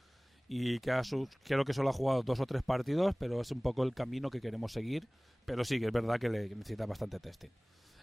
Y que a sus, creo que solo ha jugado dos o tres partidos, pero es un poco el camino que queremos seguir. Pero sí, que es verdad que le que necesita bastante testing.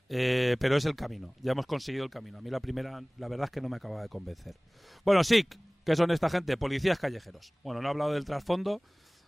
Eh, pero es el camino. Ya hemos conseguido el camino. A mí la primera, la verdad es que no me acaba de convencer. Bueno, sí, ¿qué son esta gente? Policías callejeros. Bueno, no he hablado del trasfondo.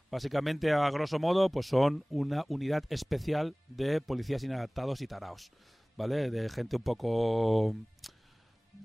Básicamente, a grosso modo, pues son una unidad especial de policías inadaptados y taraos. ¿Vale? De gente un poco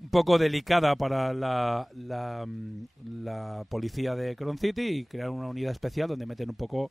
un poco delicada para la, la, mm, la policía de Cron City y crear una unidad especial donde meten un poco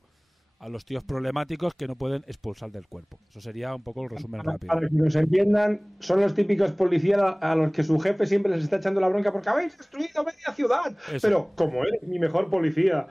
a los tíos problemáticos que no pueden expulsar del cuerpo. Eso sería un poco el resumen Para, rápido. para que nos entiendan, son los típicos policías a, los que su jefe siempre les está echando la bronca porque habéis destruido media ciudad. Eso. Pero como eres mi mejor policía,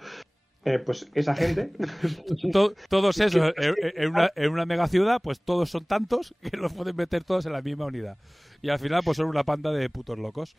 eh, pues esa gente. todos esos, en, una, en una mega ciudad, pues todos son tantos que los pueden meter todos en la misma unidad. Y al final, pues son una panda de putos locos.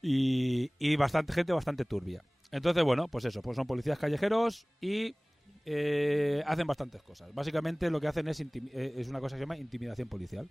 Y, y bastante gente bastante turbia. Entonces, bueno, pues eso, pues son policías callejeros y eh, hacen bastantes cosas. Básicamente lo que hacen es, eh, es una cosa que se llama intimidación policial.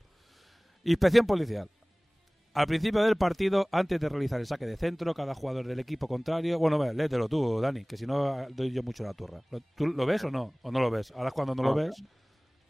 Inspección policial. Al principio del partido, antes de realizar el saque de centro, cada jugador del equipo contrario. Bueno, léetelo tú, Dani, que si no doy yo mucho la turra. ¿Tú lo ves o no? ¿O no lo ves? Ahora es cuando no, lo ves.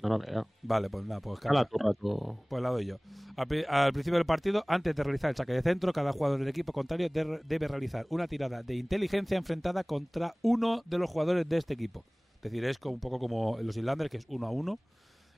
No lo veo. Vale, pues nada, pues la turra tú. Pues la doy yo. Al, principio del partido, antes de realizar el saque de centro, cada jugador del equipo contrario debe realizar una tirada de inteligencia enfrentada contra uno de los jugadores de este equipo. Es decir, es un poco como los Islanders, que es uno a uno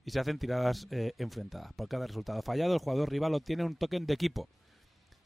y se hacen tiradas eh, enfrentadas. Por cada resultado fallado, el jugador rival obtiene un token de equipo.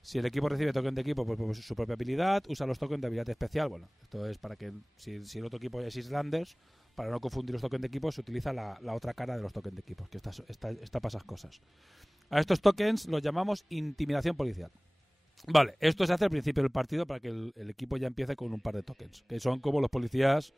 Si el equipo recibe token de equipo, pues, pues su propia habilidad, usa los tokens de habilidad especial. Bueno, esto es para que si, el otro equipo es Islanders, para no confundir los tokens de equipo, se utiliza la, otra cara de los tokens de equipo, que está, está, está para esas cosas. A estos tokens los llamamos intimidación policial. Vale, esto se hace al principio del partido para que el, equipo ya empiece con un par de tokens, que son como los policías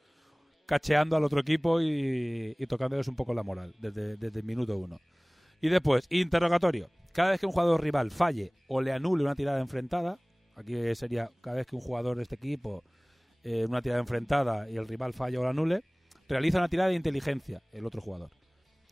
cacheando al otro equipo y, tocándoles un poco la moral desde, el minuto uno. Y después, interrogatorio. Cada vez que un jugador rival falle o le anule una tirada enfrentada, aquí sería cada vez que un jugador de este equipo eh, una tirada enfrentada y el rival falla o la anule, realiza una tirada de inteligencia el otro jugador.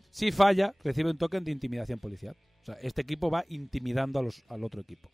Si falla, recibe un token de intimidación policial. O sea, este equipo va intimidando a los, al otro equipo.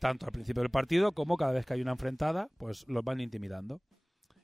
Tanto al principio del partido como cada vez que hay una enfrentada, pues los van intimidando.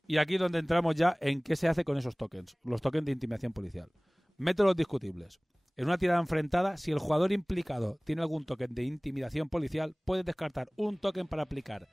Y aquí es donde entramos ya en qué se hace con esos tokens, los tokens de intimidación policial. Métodos discutibles. En una tirada enfrentada, si el jugador implicado tiene algún token de intimidación policial, puede descartar un token para aplicar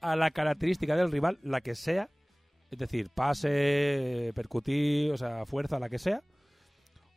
a la característica del rival, la que sea, es decir, pase, percutir, o sea, fuerza, la que sea,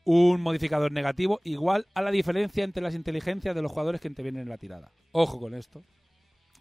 un modificador negativo igual a la diferencia entre las inteligencias de los jugadores que intervienen en la tirada. Ojo con esto,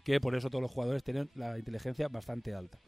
que por eso todos los jugadores tienen la inteligencia bastante alta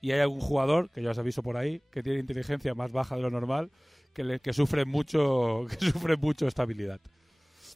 y hay algún jugador, que ya os aviso por ahí, que tiene inteligencia más baja de lo normal, que, que sufre mucho que sufre mucho estabilidad.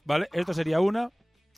¿Vale? Esto sería una.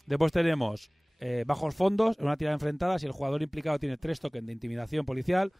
Después tenemos eh, bajos fondos, en una tirada enfrentada, si el jugador implicado tiene tres tokens de intimidación policial,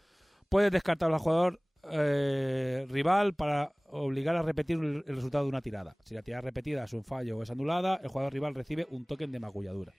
puede descartar al jugador eh, rival para obligar a repetir el, resultado de una tirada. Si la tirada repetida es un fallo o es anulada, el jugador rival recibe un token de magulladura.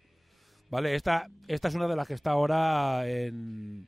¿Vale? Esta, esta es una de las que está ahora en,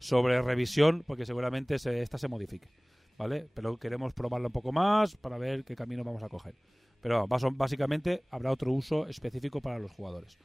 sobre revisión, porque seguramente esta se modifique. ¿Vale? Pero queremos probarla un poco más para ver qué camino vamos a coger. Pero básicamente habrá otro uso específico para los jugadores.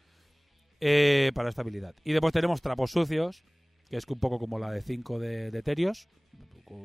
Eh, para estabilidad. Y después tenemos trapos sucios, que es un poco como la de 5 de, de Terios.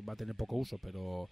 Va a tener poco uso, pero,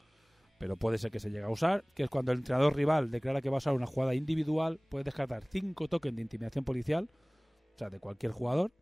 pero puede ser que se llegue a usar. Que es cuando el entrenador rival declara que va a usar una jugada individual, puede descartar 5 tokens de intimidación policial, o sea, de cualquier jugador,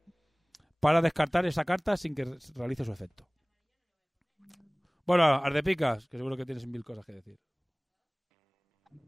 para descartar esa carta sin que realice su efecto. Bueno, Ardepicas, que seguro que tienes mil cosas que decir.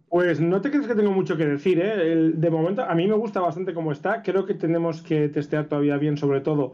Pues no te crees que tengo mucho que decir, ¿eh? de momento, a mí me gusta bastante cómo está. Creo que tenemos que testear todavía bien, sobre todo,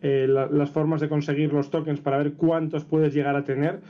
eh, las formas de conseguir los tokens para ver cuántos puedes llegar a tener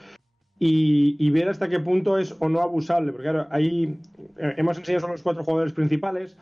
y, y, ver hasta qué punto es o no abusable. Porque, claro, ahí eh, hemos enseñado solo los cuatro jugadores principales.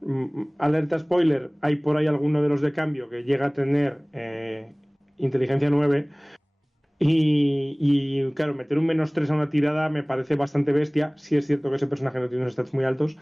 Mm, alerta spoiler, hay por ahí alguno de los de cambio que llega a tener eh, inteligencia 9. Y, claro, meter un menos 3 a una tirada me parece bastante bestia. Si es cierto que ese personaje no tiene unos stats muy altos.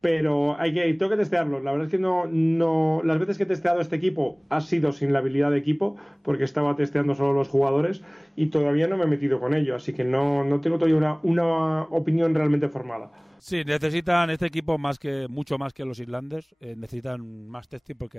Pero hay que, tengo que testearlo. La verdad es que no, no. Las veces que he testeado este equipo ha sido sin la habilidad de equipo, porque estaba testeando solo los jugadores y todavía no me he metido con ello. Así que no, no tengo todavía una, una opinión realmente formada. Sí, necesitan este equipo más que mucho más que los Islanders. Eh, necesitan más testing porque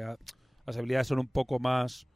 las habilidades son un poco más.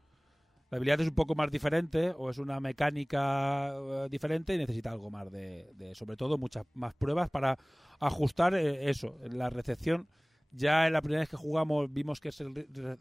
La habilidad es un poco más diferente o es una mecánica eh, diferente y necesita algo más de, sobre todo, muchas más pruebas para ajustar eh, eso, la recepción. Ya en la primera vez que jugamos vimos que se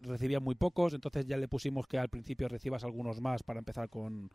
recibían muy pocos, entonces ya le pusimos que al principio recibas algunos más para empezar con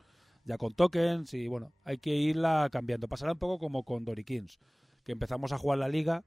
ya con tokens y bueno, hay que irla cambiando. Pasará un poco como con Dory Kings que empezamos a jugar la liga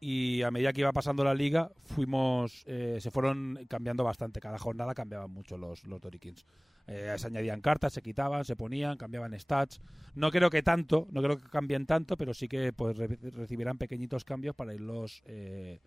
y a medida que iba pasando la liga fuimos eh, se fueron cambiando bastante. Cada jornada cambiaban mucho los los Dorikins eh, se añadían cartas se quitaban se ponían cambiaban stats. No creo que tanto no creo que cambien tanto pero sí que pues recibirán pequeñitos cambios para irlos eh,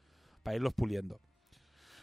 para irlos puliendo.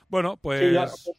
Bueno pues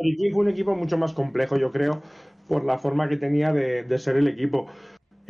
sí, fue un equipo mucho más complejo yo creo por la forma que tenía de, de ser el equipo.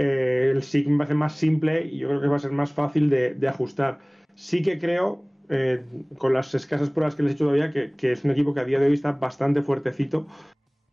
Eh, el SIG me parece más simple y yo creo que va a ser más fácil de, ajustar. Sí que creo, eh, con las escasas pruebas que les he hecho todavía, que, es un equipo que a día de hoy está bastante fuertecito,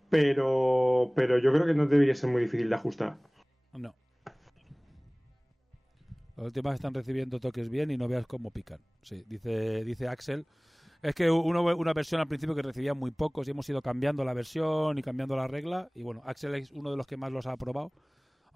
pero, pero yo creo que no debería ser muy difícil de ajustar. No. Las últimas están recibiendo toques bien y no veas cómo pican. Sí, dice, dice Axel. Es que uno, una versión al principio que recibía muy pocos y hemos ido cambiando la versión y cambiando la regla. Y bueno, Axel es uno de los que más los ha probado,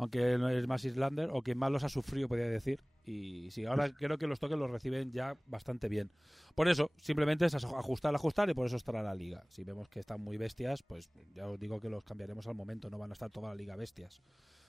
aunque no es más Islander, o quien más los ha sufrido, podría decir. Y sí, ahora creo que los toques los reciben ya bastante bien. Por eso, simplemente es ajustar, ajustar y por eso estará la liga. Si vemos que están muy bestias, pues ya os digo que los cambiaremos al momento, no van a estar toda la liga bestias.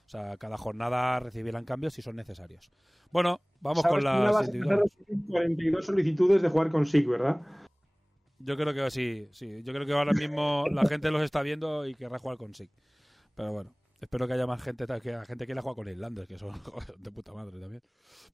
O sea, cada jornada recibirán cambios si son necesarios. Bueno, vamos con las individuales. 42 solicitudes de jugar con SIG, ¿verdad? Yo creo que sí, sí. Yo creo que ahora mismo la gente los está viendo y querrá jugar con SIG. Pero bueno, espero que haya más gente que la gente quiera jugar con Islanders, que son de puta madre también.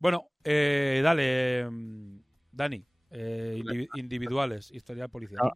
Bueno, eh, dale, Dani. Eh, individuales, historia policial.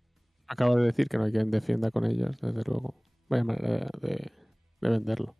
Acabo de decir que no hay quien defienda con ellos, desde luego. Vaya manera de, de venderlo.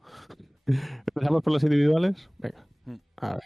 ¿Empezamos por los individuales? Venga. Mm. A ver.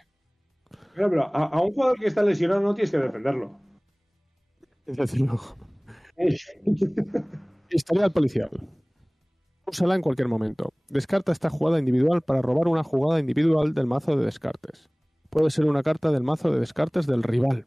Pero, pero a, a, un jugador que está lesionado no tienes que defenderlo. Desde luego. Historial policial. Úsala en cualquier momento. Descarta esta jugada individual para robar una jugada individual del mazo de descartes. Puede ser una carta del mazo de descartes del rival.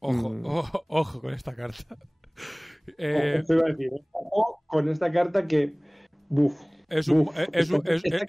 Ojo, mm. ojo, ojo con esta carta. eh... ojo, a decir, ojo con esta carta que. Buf, es un, Uf, es, un, es, es,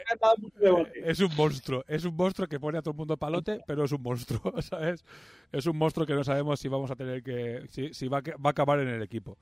es, un monstruo. Es un monstruo que pone a todo el mundo palote, pero es un monstruo, ¿sabes? Es un monstruo que no sabemos si vamos a tener que. si, si va, va a acabar en el equipo.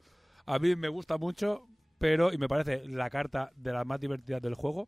A mí me gusta mucho, pero. y me parece la carta de las más divertidas del juego.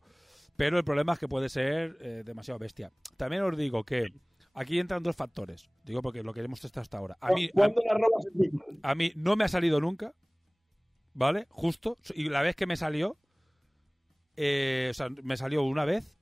Pero el problema es que puede ser eh, demasiado bestia. También os digo que aquí entran dos factores. Digo porque lo que hemos testado hasta ahora. A mí, a, a mí no me ha salido nunca. ¿Vale? Justo. Y la vez que me salió eh, o sea, me salió una vez,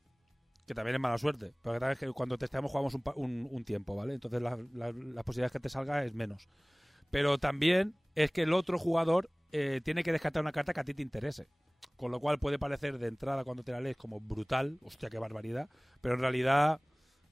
que también es mala suerte, pero que cuando testeamos jugamos un, un, un tiempo, ¿vale? Entonces la, la, las posibilidades que te salga es menos. Pero también es que el otro jugador eh, tiene que descartar una carta que a ti te interese. Con lo cual puede parecer de entrada cuando te la lees como brutal, hostia, qué barbaridad, pero en realidad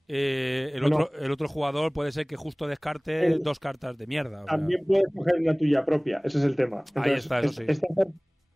eh, el, otro, el otro jugador puede ser que justo descarte el, dos cartas de mierda. O también sea. puedes coger una tuya propia, ese es el tema. Entonces, Ahí está, eso sí. Esta,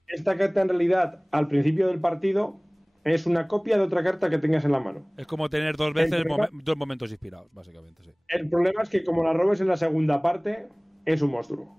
esta carta en realidad al principio del partido es una copia de otra carta que tengas en la mano. Es como tener dos veces dos momentos inspirados, básicamente. Sí. El problema es que como la robes en la segunda parte, es un monstruo.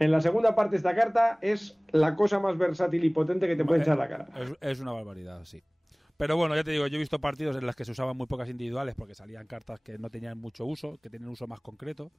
En la segunda parte esta carta es la cosa más versátil y potente que te puede es, echar la cara. Es, es, una barbaridad, sí. Pero bueno, ya te digo, yo he visto partidos en los que se usaban muy pocas individuales porque salían cartas que no tenían mucho uso, que tienen uso más concreto.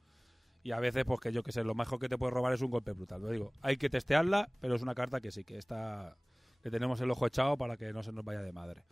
Y a veces, pues que yo que sé, lo mejor que te puede robar es un golpe brutal. Lo digo, hay que testearla, pero es una carta que sí, que está. que tenemos el ojo echado para que no se nos vaya de madre.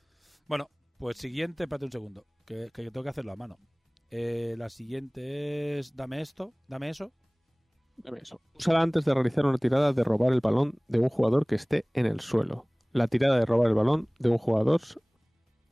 Bueno, pues siguiente, espérate un segundo, que, que tengo que hacerlo a mano. Eh, la siguiente es. Dame esto, dame eso. Úsala antes de realizar una tirada de robar el balón de un jugador que esté en el suelo. La tirada de robar el balón de un jugador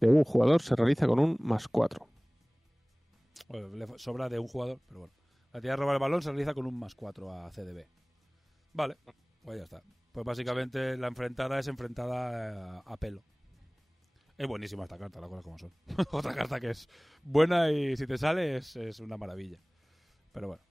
de un jugador se realiza con un más 4. Bueno, le sobra de un jugador, pero bueno. La tirada de robar el balón se realiza con un más 4 a CDB. Vale, pues ya está. Pues básicamente la enfrentada es enfrentada a, a pelo. Es buenísima esta carta, las cosas como son. Otra carta que es buena y si te sale es, es una maravilla. Pero bueno.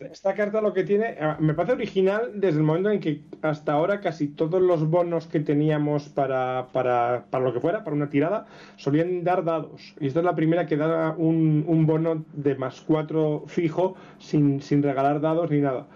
Esta carta lo que tiene, ah, me parece original desde el momento en que hasta ahora casi todos los bonos que teníamos para, para, para lo que fuera, para una tirada, solían dar dados. Y esta es la primera que da un, un bono de más 4 fijo sin, sin regalar dados ni nada.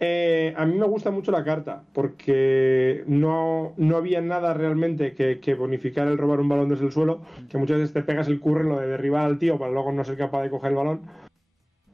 Eh, a mí me gusta mucho la carta porque no, no había nada realmente que, que, bonificar el robar un balón desde el suelo, que muchas veces te pegas el curro en lo de derribar al tío para luego no ser capaz de coger el balón.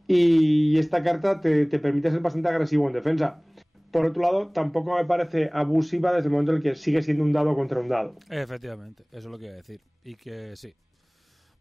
Y esta carta te, te, permite ser bastante agresivo en defensa. Por otro lado, tampoco me parece abusiva desde el momento en el que sigue siendo un dado contra un dado. Efectivamente, eso es lo que iba a decir. Y que sí.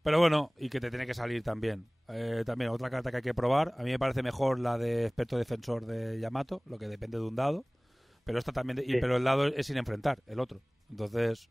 Pero bueno, y que te tiene que salir también. Eh, también otra carta que hay que probar. A mí me parece mejor la de experto defensor de Yamato, lo que depende de un dado. Pero esta también, de, sí. y, pero el dado es sin enfrentar, el otro. Entonces,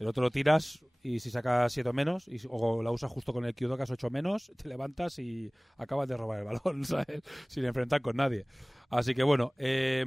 el otro lo tiras y si sacas 7 o menos, y, o la usas justo con el Kyudo que has 8 menos, te levantas y acabas de robar el balón, ¿sabes? Sin enfrentar con nadie. Así que bueno, eh,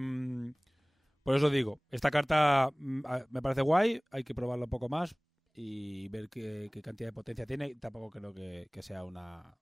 Por eso digo, esta carta mm, me parece guay, hay que probarla un poco más y ver qué, cantidad de potencia tiene. Tampoco creo que, sea una,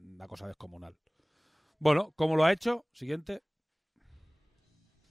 una, cosa descomunal. Bueno, ¿cómo lo ha hecho? Siguiente.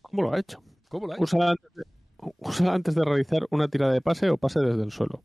¿Cómo lo ha hecho? ¿Cómo lo ha hecho? Usa antes de realizar una tirada de pase o pase desde el suelo.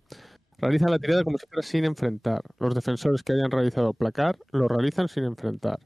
Realiza la tirada como si fuera sin enfrentar. Los defensores que hayan realizado placar lo realizan sin enfrentar.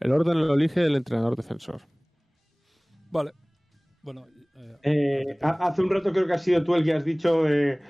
El orden lo elige el entrenador defensor. Vale. Bueno, eh, eh, hace un rato creo que has sido tú el que has dicho eh,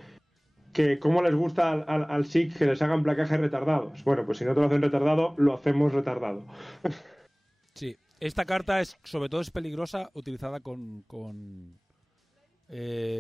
que cómo les gusta al, al, SIC que les hagan placajes retardados. Bueno, pues si no te lo hacen retardado, lo hacemos retardado. sí, esta carta es sobre todo es peligrosa utilizada con, con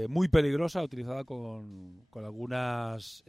muy peligrosa utilizada con, con algunas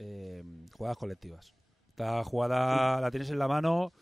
jugadas colectivas. Esta jugada la tienes en la mano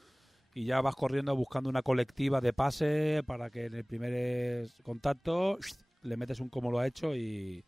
y ya vas corriendo buscando una colectiva de pase para que en el primer contacto le metes un como lo ha hecho y,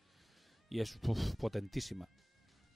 es potentísima.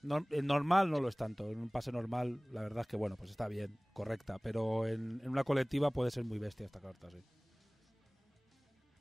en normal no lo es tanto, en un pase normal la verdad es que bueno, pues está bien, correcta, pero en, una colectiva puede ser muy bestia esta carta, sí.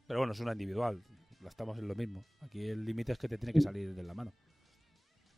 Pero bueno, es una individual, estamos en lo mismo. Aquí el límite es que te tiene que salir de la mano.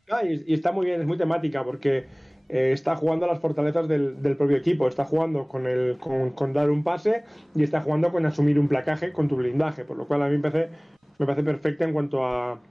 Ah, y, está muy bien, es muy temática porque eh, está jugando a las fortalezas del, propio equipo. Está jugando con, el, con, dar un pase y está jugando con asumir un placaje con tu blindaje. Por lo cual a mí me parece, me parece perfecta en cuanto a,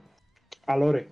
a lore.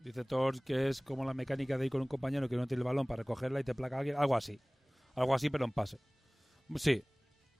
Dice Thor que es como la mecánica de ir con un compañero que no tiene el balón para recogerla y te placa a alguien. Algo así. Algo así, pero en pase. Sí,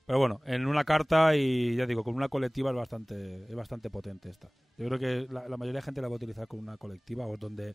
pero bueno, en una carta y ya digo, con una colectiva es bastante, es bastante potente esta. Yo creo que la, mayoría de gente la va a utilizar con una colectiva o es donde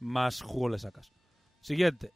más jugo le sacas. Siguiente.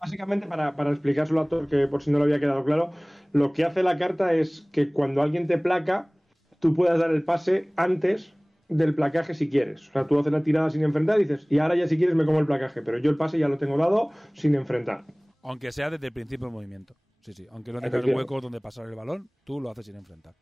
Básicamente, para, para explicárselo a todos, que por si no lo había quedado claro, lo que hace la carta es que cuando alguien te placa, tú puedas dar el pase antes del placaje si quieres. O sea, tú haces la tirada sin enfrentar y dices, y ahora ya si quieres me como el placaje, pero yo el pase ya lo tengo dado sin enfrentar. Aunque sea desde el principio del movimiento. Sí, sí. Aunque no tengas hueco donde pasar el balón, tú lo haces sin enfrentar.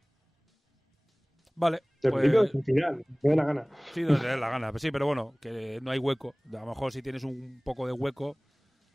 Vale. Te pues... final, me da la gana. Sí, no te la gana. Sí, pero bueno, que no hay hueco. A lo mejor si tienes un poco de hueco,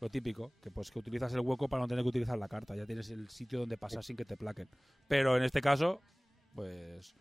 lo típico, que pues que utilizas el hueco para no tener que utilizar la carta. Ya tienes el sitio donde pasar sin que te plaquen. Pero en este caso, pues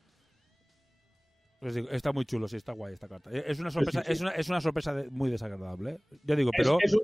está muy chulo, sí, está guay esta carta. Es una sorpresa, Es una, es una sorpresa muy desagradable. ¿eh? Ya digo, pero. Es, un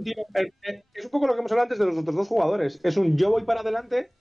es, un poco lo que hemos hablado antes de los otros dos jugadores. Es un yo voy para adelante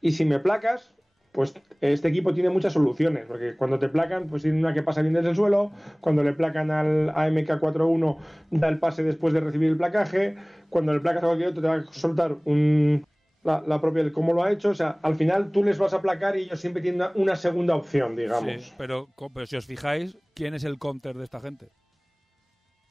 y si me placas, pues este equipo tiene muchas soluciones. Porque cuando te placan, pues tiene una que pasa bien desde el suelo. Cuando le placan al AMK41, da el pase después de recibir el placaje. Cuando le placas a cualquier otro, te va a soltar un, la, propia cómo lo ha hecho. O sea, al final tú les vas a aplacar y ellos siempre tienen una, segunda opción, digamos. Sí, pero, pero, si os fijáis, ¿quién es el counter de esta gente?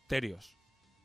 Terios.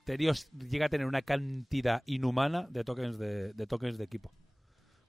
Terios llega a tener una cantidad inhumana de tokens de, tokens de equipo.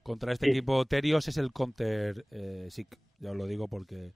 Contra este equipo, Terios es el counter eh, SIC. Ya os lo digo porque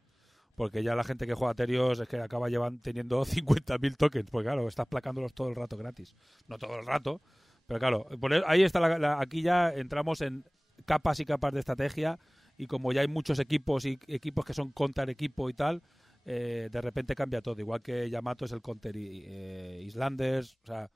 porque ya la gente que juega Terios es que acaba llevan, teniendo 50.000 tokens. Porque claro, estás placándolos todo el rato gratis. No todo el rato, pero claro, ahí está la, aquí ya entramos en capas y capas de estrategia y como ya hay muchos equipos y equipos que son counter equipo y tal, eh, de repente cambia todo. Igual que Yamato es el counter eh, Islanders, o sea,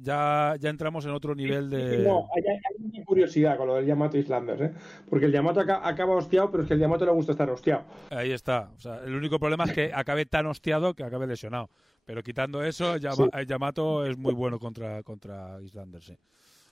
ya, ya entramos en otro nivel de. No, hay, hay, curiosidad con lo del Yamato Islanders, ¿eh? Porque el Yamato acaba hostiado, pero es que el Yamato le gusta estar hostiado. Ahí está. O sea, el único problema es que acabe tan hostiado que acabe lesionado. Pero quitando eso, Yamato es muy bueno contra, contra Islanders.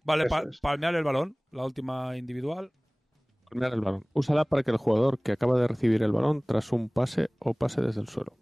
Vale, palmear el balón, la última individual. Palmear el balón. Úsala para que el jugador que acaba de recibir el balón tras un pase o pase desde el suelo.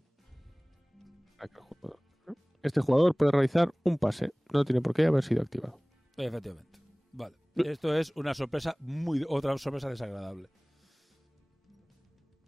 Este jugador puede realizar un pase. No tiene por qué haber sido activado. Efectivamente. Vale. Esto es una sorpresa muy otra sorpresa desagradable.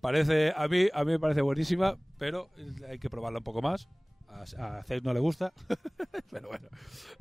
Parece a mí a mí me parece buenísima, pero hay que probarla un poco más a, a no le gusta, pero bueno,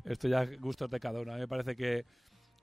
esto ya gustos de cada uno. A mí me parece que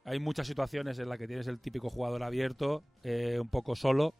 hay muchas situaciones en las que tienes el típico jugador abierto, eh, un poco solo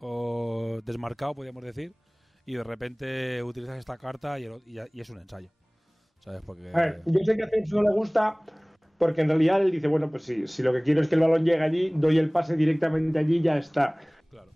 o desmarcado, podríamos decir, y de repente utilizas esta carta y, es un ensayo. ¿Sabes? Porque... yo sé que a Censo no le gusta porque en realidad él dice, bueno, pues si, si lo que quiero es que el balón llegue allí, doy el pase directamente allí y ya está.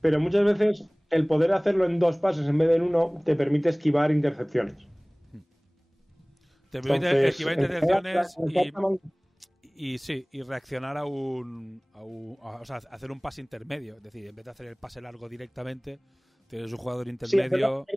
Pero muchas veces el poder hacerlo en dos pases en vez de en uno te permite esquivar intercepciones. Te permite esquivar intercepciones y sí, y reaccionar a un, a un o sea, hacer un pase intermedio. Es decir, en vez de hacer el pase largo directamente, tienes un jugador intermedio. Sí,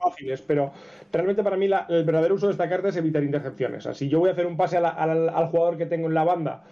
fáciles, pero realmente para mí la, el verdadero uso de esta carta es evitar intercepciones. Así yo voy a hacer un pase al, al, jugador que tengo en la banda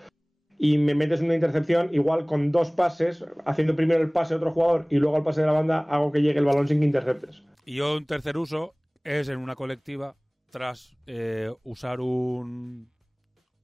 y me metes una intercepción, igual con dos pases, haciendo primero el pase a otro jugador y luego al pase de la banda, hago que llegue el balón sin que interceptes. Y yo un tercer uso es en una colectiva tras eh, usar un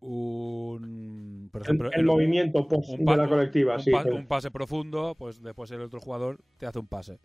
un por ejemplo el, movimiento un, de la colectiva un, pase profundo pues después el otro jugador te hace un pase.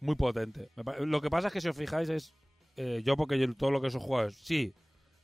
Muy potente. Lo que pasa es que si os fijáis es eh, yo porque yo, todo lo que esos jugadores sí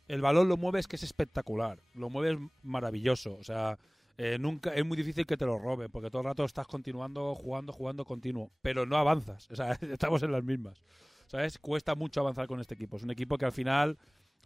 el balón lo mueves que es espectacular lo mueves maravilloso o sea eh, nunca es muy difícil que te lo robe porque todo el rato estás continuando jugando jugando continuo pero no avanzas o sea estamos en las mismas. Sabes cuesta mucho avanzar con este equipo es un equipo que al final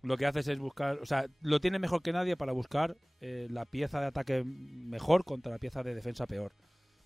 lo que haces es buscar, o sea, lo tiene mejor que nadie para buscar eh, la pieza de ataque mejor contra la pieza de defensa peor.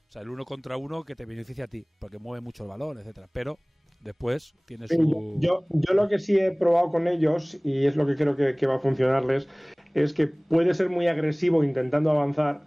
O sea, el uno contra uno que te beneficia a ti, porque mueve mucho el balón, etcétera. Pero después tienes su... Yo, yo lo que sí he probado con ellos, y es lo que creo que va a funcionarles, es que puede ser muy agresivo intentando avanzar,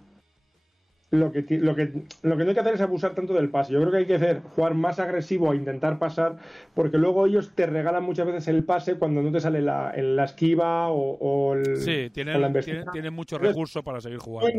lo que, lo, que, lo que no hay que hacer es abusar tanto del pase. Yo creo que hay que hacer jugar más agresivo a intentar pasar, porque luego ellos te regalan muchas veces el pase cuando no te sale la, la esquiva o, el, sí, tienen, tienen, mucho recurso para seguir jugando.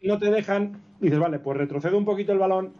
No, te dejan, y dices, vale, pues retrocedo un poquito el balón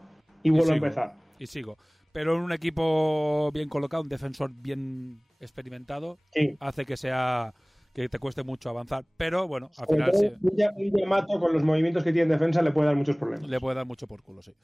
y vuelvo a empezar. Y sigo. Pero en un equipo bien colocado, un defensor bien experimentado, hace que sea que te cueste mucho avanzar. Pero bueno, al final. Sí. Un Yamato con los movimientos que tiene en defensa le puede dar muchos problemas. Le puede dar mucho por culo, sí.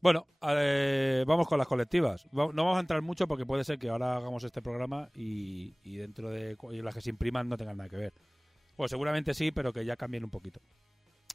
Bueno, eh, vamos con las colectivas. No vamos a entrar mucho porque puede ser que ahora hagamos este programa y, dentro de las que se impriman no tengan nada que ver. Pues seguramente sí, pero que ya cambien un poquito.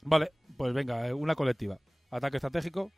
Vale, pues venga, eh, una colectiva. Ataque estratégico,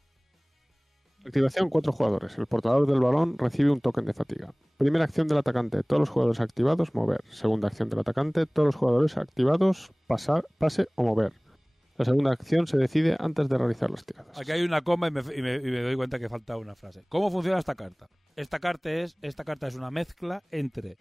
Activación cuatro jugadores. El portador del balón recibe un token de fatiga. Primera acción del atacante, todos los jugadores activados, mover. Segunda acción del atacante, todos los jugadores activados, pasar, pase o mover. La segunda acción se decide antes de realizar las tiradas. Aquí hay una coma y me, doy cuenta que falta una frase. ¿Cómo funciona esta carta? Esta carta es, esta carta es una mezcla entre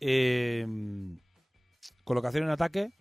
em, colocación en ataque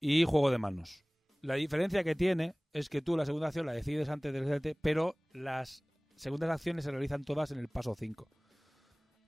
y juego de manos. La diferencia que tiene es que tú la segunda acción la decides antes del CT, pero las segundas acciones se realizan todas en el paso 5.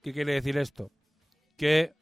¿Qué quiere decir esto? Que,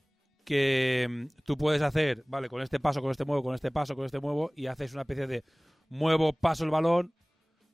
que mm, tú puedes hacer, vale, con este paso, con este muevo, con este paso, con este muevo, y haces una especie de muevo, paso el balón.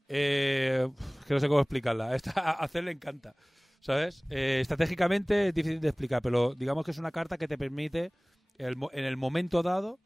Eh, que no sé cómo explicarla. a hacer le encanta. ¿Sabes? Eh, estratégicamente es difícil de explicar, pero digamos que es una carta que te permite, en el momento dado,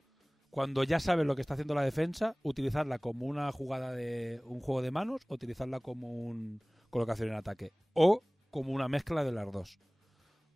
cuando ya sabes lo que está haciendo la defensa, utilizarla como una jugada de un juego de manos, utilizarla como un colocación en ataque o como una mezcla de las dos.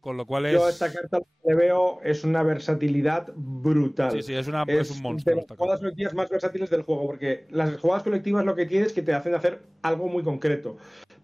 Con lo cual es... Yo esta carta lo que veo es una versatilidad brutal. Sí, sí, es, una, es, un monstruo. De las jugadas colectivas más versátiles del juego, porque las jugadas colectivas lo que tienes es que te hacen hacer algo muy concreto.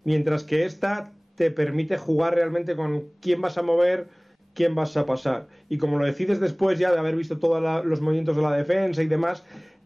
Mientras que esta te permite jugar realmente con quién vas a mover, quién vas a pasar. Y como lo decides después ya de haber visto todos los movimientos de la defensa y demás,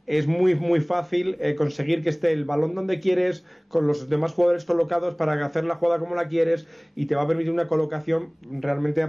es muy, muy fácil eh, conseguir que esté el balón donde quieres, con los demás jugadores colocados para hacer la jugada como la quieres y te va a permitir una colocación realmente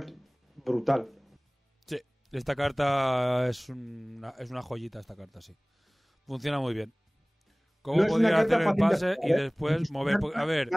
brutal. Sí, esta carta es una, es una joyita, esta carta, sí. Funciona muy bien. ¿Cómo podría hacer el pase y ¿eh? después mover? A ver,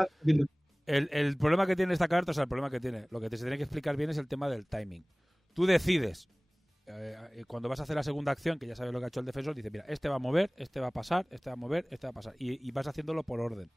el, problema que tiene esta carta, o sea, el problema que tiene, lo que te se tiene que explicar bien es el tema del timing. Tú decides, eh, eh, cuando vas a hacer la segunda acción, que ya sabes lo que ha hecho el defensor, dice, mira, este va a mover, este va a pasar, este va a mover, este va a pasar. Y, vas haciéndolo por orden.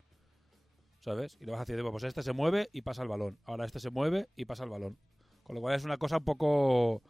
¿Sabes? Y lo vas haciendo, pues este se mueve y pasa el balón. Ahora este se mueve y pasa el balón. Con lo cual es una cosa un poco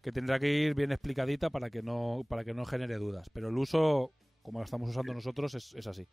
que tendrá que ir bien explicadita para que no, para que no genere dudas. Pero el uso, como lo estamos usando nosotros, es así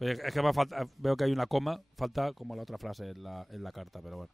es que veo que hay una coma, falta como la otra frase en la, en la carta, pero bueno.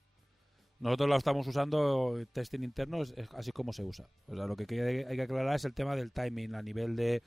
Nosotros la estamos usando, testing interno, es, así como se usa. O sea, lo que hay que aclarar es el tema del timing, a nivel de,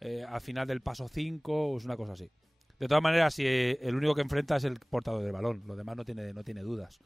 eh, al final del paso 5, o es una cosa así. De todas maneras, si eh, el único que enfrenta es el portador del balón, lo demás no tiene, no tiene dudas,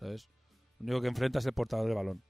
¿sabes? Lo único que enfrenta es el portador del balón.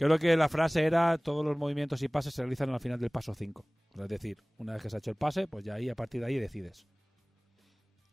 Creo que la frase era todos los movimientos y pases se realizan al final del paso 5. es decir, una vez que se ha hecho el pase, pues ya ahí a partir de ahí decides.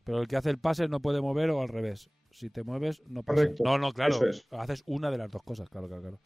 Pero el que hace el pase no puede mover o al revés. Si te mueves, no pasa. No, no, claro. Haces una de las dos cosas, claro, claro, claro.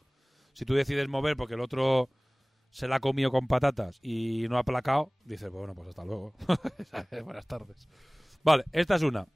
Si tú decides mover porque el otro se la ha comido con patatas y no ha aplacado, dices, bueno, pues hasta luego. Buenas tardes. Vale, esta es una.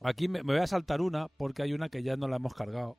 Aquí me, me voy a saltar una porque hay una que ya no la hemos cargado.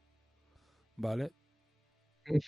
¿Vale?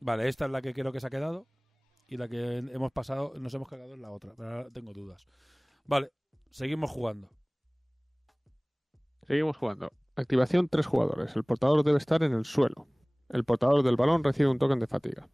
Vale, esta es la que creo que se ha quedado. Y la que hemos pasado, nos hemos cargado en la otra. Pero ahora tengo dudas. Vale, seguimos jugando. Seguimos jugando. Activación tres jugadores. El portador debe estar en el suelo. El portador del balón recibe un token de fatiga.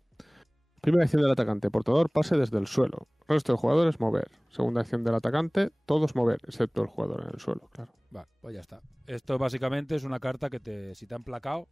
Primera acción del atacante, portador pase desde el suelo. Resto de jugadores mover. Segunda acción del atacante, todos mover, excepto el jugador en el suelo, claro. Vale, pues ya está. Esto básicamente es una carta que te, si te han placado,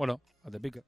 bueno, a te pica.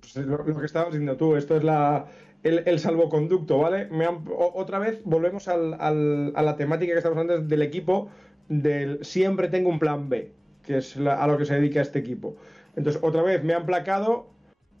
Pues es lo, lo que estabas diciendo tú, esto es la, el, el salvoconducto, ¿vale? Me han- otra vez volvemos al- al- a la temática que estamos hablando del equipo, del siempre tengo un plan B, que es a lo que se dedica este equipo. Entonces, otra vez me han placado,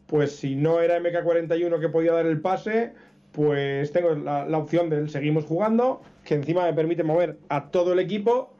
pues si no era MK41 que podía dar el pase, pues tengo la, la opción del seguimos jugando, que encima me permite mover a todo el equipo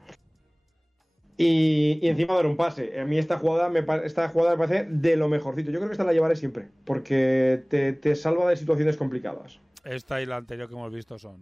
y, encima dar un pase. A mí esta jugada, me, esta jugada me parece de lo mejorcito. Yo creo que esta la llevaré siempre, porque te, te salva de situaciones complicadas. Esta y la anterior que hemos visto son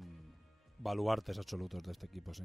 baluartes absolutos de este equipo, sí.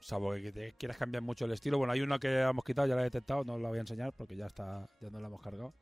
Salvo que te quieras cambiar mucho el estilo. Bueno, hay una que hemos quitado, ya la he detectado, no la voy a enseñar porque ya está, ya no la hemos cargado.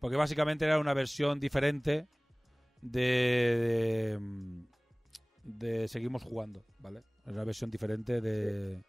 Porque básicamente era una versión diferente de, de, de seguimos jugando, ¿vale? Es una versión diferente de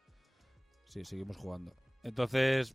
sí, seguimos jugando. Entonces,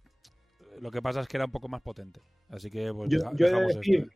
lo que pasa es que era un poco más potente. Así que pues Yo, yo he de decir esto.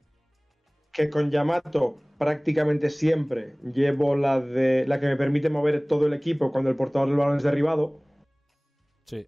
que con Yamato prácticamente siempre llevo la de la que me permite mover todo el equipo cuando el portador del balón es derribado. Sí,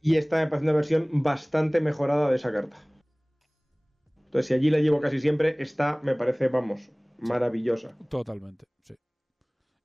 Y esta me parece una versión bastante mejorada de esa carta. Entonces, si allí la llevo casi siempre, esta me parece, vamos, maravillosa. Totalmente, sí.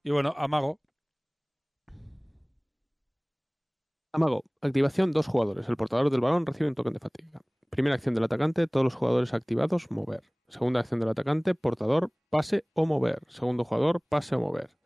Y bueno, Amago, Amago. Activación dos jugadores. El portador del balón recibe un token de fatiga. Primera acción del atacante, todos los jugadores activados, mover. Segunda acción del atacante, portador, pase o mover. Segundo jugador, pase o mover.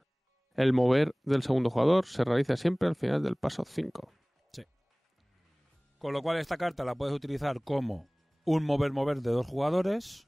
El mover del segundo jugador se realiza siempre al final del paso 5. con lo cual esta carta la puedes utilizar como un mover-mover de dos jugadores,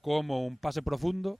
como un pase profundo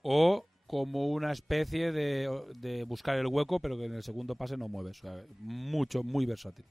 o como una especie de, buscar el hueco, pero que en el segundo pase no mueves. Mucho, muy versátil.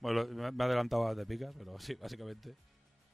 Bueno, me he adelantado de pica, pero sí, básicamente.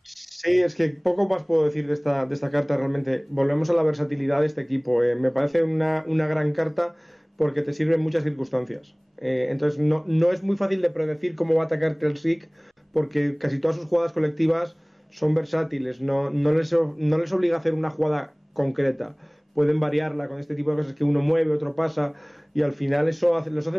Sí, es que poco más puedo decir de esta, de esta carta realmente. Volvemos a la versatilidad de este equipo. eh. Me parece una, una gran carta porque te sirve en muchas circunstancias. Eh, entonces no, no es muy fácil de predecir cómo va a atacarte el porque casi todas sus jugadas colectivas son versátiles. No, no, les, no les obliga a hacer una jugada concreta. Pueden variarla con este tipo de cosas que uno mueve, otro pasa y al final eso hace- los hace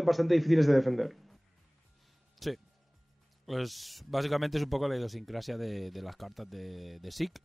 bastante difíciles de defender. Sí. Pues básicamente es un poco la idiosincrasia de, de las cartas de, de SIC.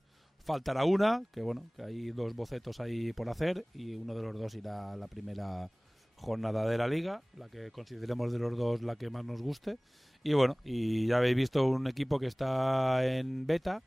Faltará una, que bueno, que hay dos bocetos ahí por hacer y uno de los dos irá a la primera jornada de la liga, la que consideremos de los dos la que más nos guste. Y bueno, y ya habéis visto un equipo que está en beta,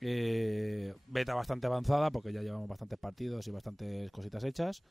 eh, beta bastante avanzada porque ya llevamos bastantes partidos y bastantes cositas hechas,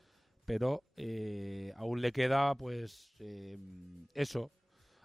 pero eh, aún le queda pues eh, eso,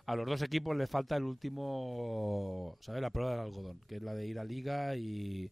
a los dos equipos les falta el último, ¿sabes? La prueba del algodón, que es la de ir a liga y,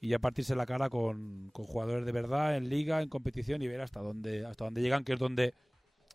y ya partirse la cara con, con jugadores de verdad en liga, en competición y ver hasta dónde, hasta dónde llegan, que es donde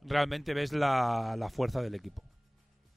realmente ves la, la fuerza del equipo,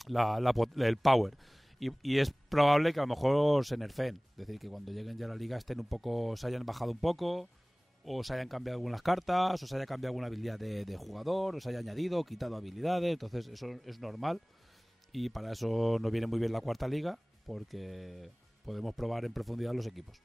la, la el power. Y, y es probable que a lo mejor se nerfeen, es decir, que cuando lleguen ya a la liga estén un poco, se hayan bajado un poco, o se hayan cambiado algunas cartas, o se haya cambiado alguna habilidad de, de jugador, o se haya añadido quitado habilidades, entonces eso es normal y para eso nos viene muy bien la cuarta liga porque podemos probar en profundidad los equipos.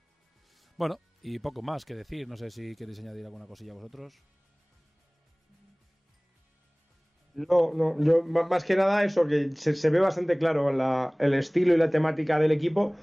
Bueno, y poco más que decir, no sé si queréis añadir alguna cosilla vosotros. No, no, yo más que nada eso, que se, ve bastante claro la- el estilo y la temática del equipo.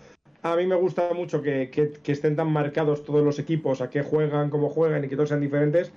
A mí me gusta mucho que, que- estén tan marcados todos los equipos, a qué juegan, cómo juegan y que todos sean diferentes.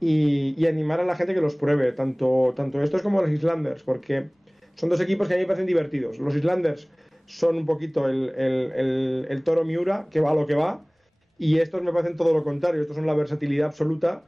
Y, animar a la gente que los pruebe, tanto, tanto estos como los Islanders, porque son dos equipos que a mí me parecen divertidos. Los Islanders son un poquito el, el- el- toro Miura, que va lo que va, y estos me parecen todo lo contrario. Estos son la versatilidad absoluta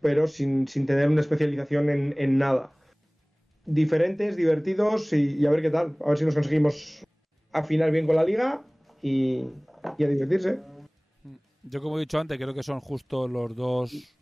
pero sin, sin tener una especialización en, en nada. Diferentes, divertidos y, a ver qué tal. A ver si nos conseguimos afinar bien con la liga y, y a divertirse. Yo, como he dicho antes, creo que son justo los dos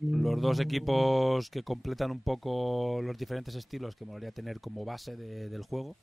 los dos equipos que completan un poco los diferentes estilos que molaría tener como base de- del juego.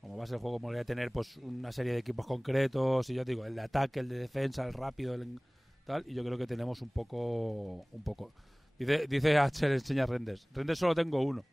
Como base del juego molaría tener pues una serie de equipos concretos y yo digo, el de ataque, el de defensa, el rápido, el tal, y yo creo que tenemos un poco un poco. Dice dice Axel enseña renders. Renders solo tengo uno.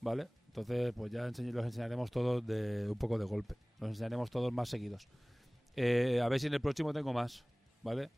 ¿Vale? Entonces, pues ya enseñ- los enseñaremos todos de un poco de golpe. Los enseñaremos todos más seguidos. Eh, a ver si en el próximo tengo más, ¿vale?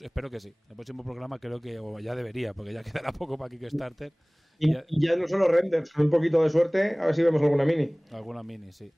Espero que sí. En el próximo programa creo que, o ya debería, porque ya quedará poco para Kickstarter. Y, Ya. no solo renders, con un poquito de suerte, a ver si vemos alguna mini. Alguna mini, sí.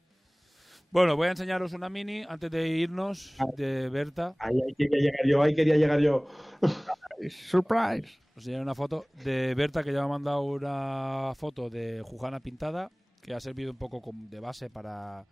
Bueno, voy a enseñaros una mini antes de irnos de Berta. Ahí, ahí quería llegar yo, ahí quería llegar yo. Surprise. Os enseñaré una foto de Berta que ya me ha mandado una foto de Jujana pintada que ha servido un poco de base para,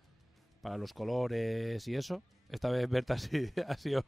para los colores y eso. Esta vez Berta sí ha sido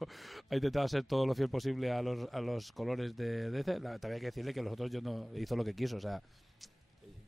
ha intentado ser todo lo fiel posible a los, a los colores de DC. La, también hay que decirle que los otros yo no hizo lo que quiso, o sea,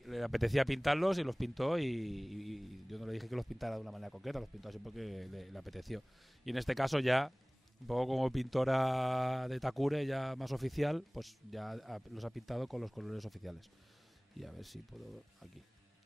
le apetecía pintarlos y los pintó y, y yo no le dije que los pintara de una manera concreta, los pintó así porque le, le apeteció. Y en este caso ya un poco como pintora de Takure ya más oficial, pues ya ha- los ha pintado con los colores oficiales. Y a ver si puedo aquí.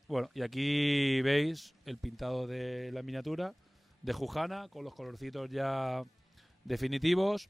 Bueno, y aquí veis el pintado de la miniatura de Jujana con los colorcitos ya definitivos.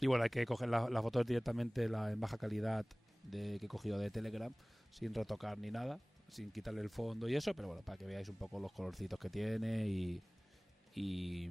Y bueno, hay que coger la, la foto directamente la, en baja calidad de, que he cogido de Telegram, sin retocar ni nada, sin quitarle el fondo y eso, pero bueno, para que veáis un poco los colorcitos que tiene y, y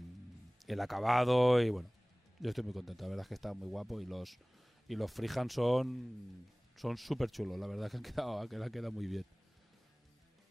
el acabado y bueno, yo estoy muy contento, la verdad es que está muy guapo y los y los freehand son son súper chulos, la verdad que han quedado, que han quedado muy bien.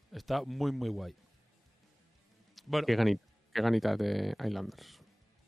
Está muy muy guay. Bueno, Qué ganita, qué ganita de Islanders.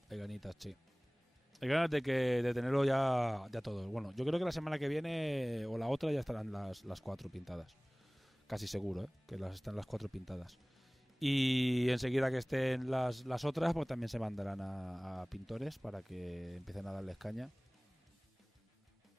hay ganitas, sí. Hay ganas de que de tenerlo ya, ya todo. Bueno, yo creo que la semana que viene o la otra ya estarán las, las cuatro pintadas. Casi seguro, ¿eh? que las están las cuatro pintadas. Y enseguida que estén las, las otras, pues también se mandarán a, pintores para que empiecen a darles caña.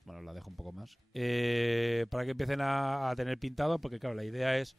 Bueno, la dejo un poco más. Eh, para que empiecen a, tener pintado, porque claro, la idea es,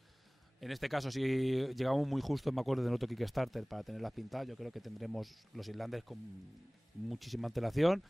en este caso, si llegamos muy justo, me acuerdo de otro Kickstarter para tenerlas pintadas, yo creo que tendremos los islandes con muchísima antelación.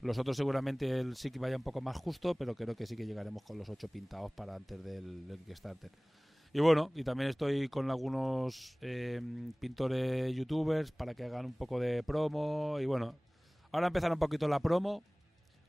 Los otros seguramente el sí que vaya un poco más justo, pero creo que sí que llegaremos con los ocho pintados para antes del, Kickstarter. Y bueno, y también estoy con algunos eh, pintores youtubers para que hagan un poco de promo. Y bueno, ahora empezará un poquito la promo.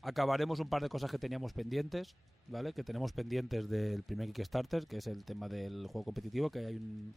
Acabaremos un par de cosas que teníamos pendientes, ¿vale? Que tenemos pendientes del primer Kickstarter, que es el tema del juego competitivo, que hay un,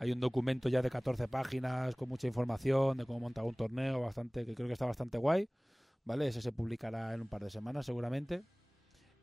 hay un documento ya de 14 páginas con mucha información de cómo montar un torneo, bastante que creo que está bastante guay, ¿vale? Ese se publicará en un par de semanas seguramente.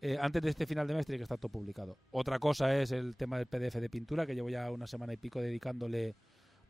Eh, antes de este final de mes tiene que estar todo publicado. Otra cosa es el tema del PDF de pintura, que llevo ya una semana y pico dedicándole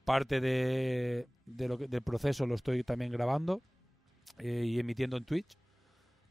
parte de, de del proceso, lo estoy también grabando eh, y emitiendo en Twitch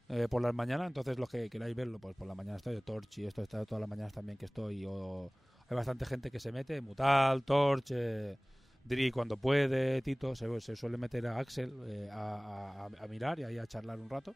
eh, por las mañanas. Entonces, los que queráis verlo, pues por la mañana estoy, Torch y esto está todas las mañanas también que estoy. O, hay bastante gente que se mete, Mutal, Torch, eh, Dri cuando puede, Tito, se, suele meter a Axel eh, a, mirar y ahí a charlar un rato.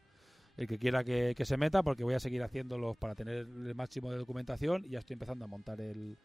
El que quiera que, se meta, porque voy a seguir haciéndolos para tener el máximo de documentación y ya estoy empezando a montar el,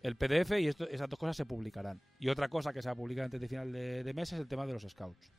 el PDF y esto, esas dos cosas se publicarán. Y otra cosa que se va a publicar antes de final de, de mes es el tema de los scouts.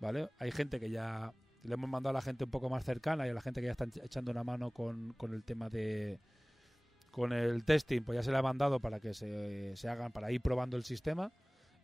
¿Vale? Hay gente que ya le hemos mandado a la gente un poco más cercana y a la gente que ya está echando una mano con, con el tema de con el testing, pues ya se le ha mandado para que se, se hagan, para ir probando el sistema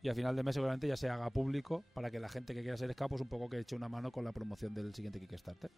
y a final de mes seguramente ya se haga público para que la gente que quiera ser scout pues un poco que eche una mano con la promoción del siguiente Kickstarter.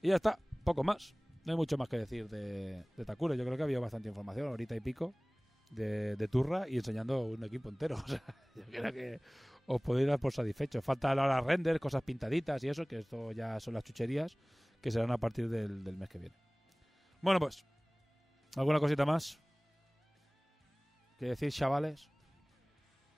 Y ya está, poco más. No hay mucho más que decir de, de Takure. Yo creo que había bastante información, ahorita y pico, de, de Turra y enseñando un equipo entero. O sea, yo creo que os podéis dar por satisfechos. Faltan ahora renders, cosas pintaditas y eso, que esto ya son las chucherías que serán a partir del, del mes que viene. Bueno, pues, ¿alguna cosita más? ¿Qué decir, chavales?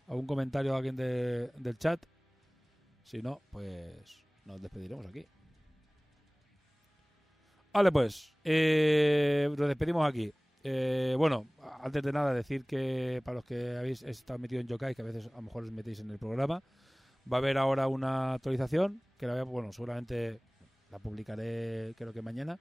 ¿Algún comentario de alguien de- del chat? Si no, pues nos despediremos aquí. Vale, pues, eh, nos despedimos aquí. Eh, bueno, antes de nada decir que para los que habéis estado metidos en Yokai, que a veces a lo mejor os metéis en el programa, va a haber ahora una actualización que la voy a, bueno, seguramente la publicaré creo que mañana.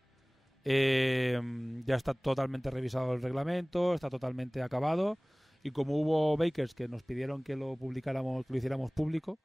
Eh, ya está totalmente revisado el reglamento, está totalmente acabado y como hubo bakers que nos pidieron que lo publicáramos, que lo hiciéramos público,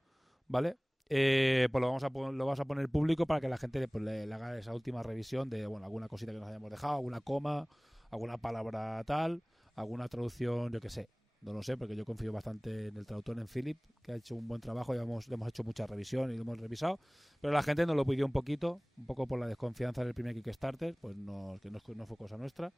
¿vale? Eh, pues lo vamos, a, lo vamos a poner público para que la gente pues, le, le, haga esa última revisión de bueno alguna cosita que nos hayamos dejado, alguna coma, alguna palabra tal, alguna traducción, yo que sé. No lo sé, porque yo confío bastante en el traductor, en Philip, que ha hecho un buen trabajo y hemos, hemos hecho mucha revisión y lo hemos revisado. Pero la gente nos lo pidió un poquito, un poco por la desconfianza del primer Kickstarter, pues no, que no, no fue cosa nuestra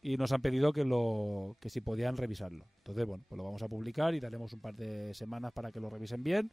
y nos han pedido que lo que si podían revisarlo. Entonces, bueno, pues lo vamos a publicar y daremos un par de semanas para que lo revisen bien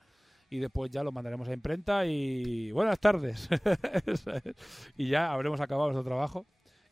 y después ya lo mandaremos a imprenta y buenas tardes. y ya habremos acabado nuestro trabajo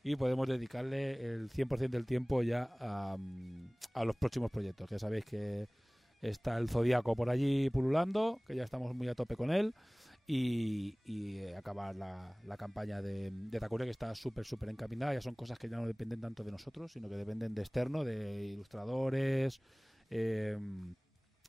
y podemos dedicarle el 100% del tiempo ya a, a, los próximos proyectos. Ya sabéis que está el Zodíaco por allí pululando, que ya estamos muy a tope con él y, y acabar la, campaña de, de que está súper, súper encaminada. Ya son cosas que ya no dependen tanto de nosotros, sino que dependen de externo, de ilustradores, eh,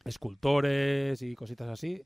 escultores y cositas así.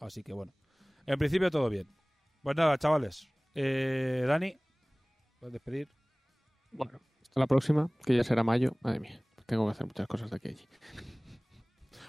Así que bueno, en principio todo bien. Pues nada, chavales. Eh, Dani, puedes despedir. Bueno, hasta la próxima, que ya será mayo. Madre mía, tengo que hacer muchas cosas de aquí a allí.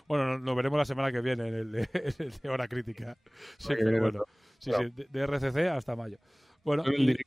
Bueno, nos veremos la semana que viene en el de, en el de hora crítica. Sí, pero bueno. Sí, sí, de, de, RCC hasta mayo. Bueno, y,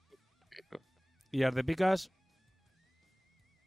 y Ardepicas.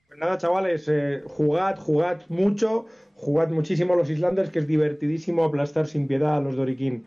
Pues nada, chavales, eh, jugad, jugad mucho, jugad muchísimo a los Islanders, que es divertidísimo aplastar sin piedad a los Doriquín.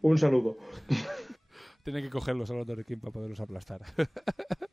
Un saludo. Tiene que cogerlos a los Doriquín para poderlos aplastar.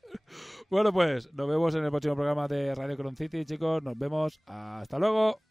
bueno, pues nos vemos en el próximo programa de Radio Cron City, chicos. Nos vemos. Hasta luego.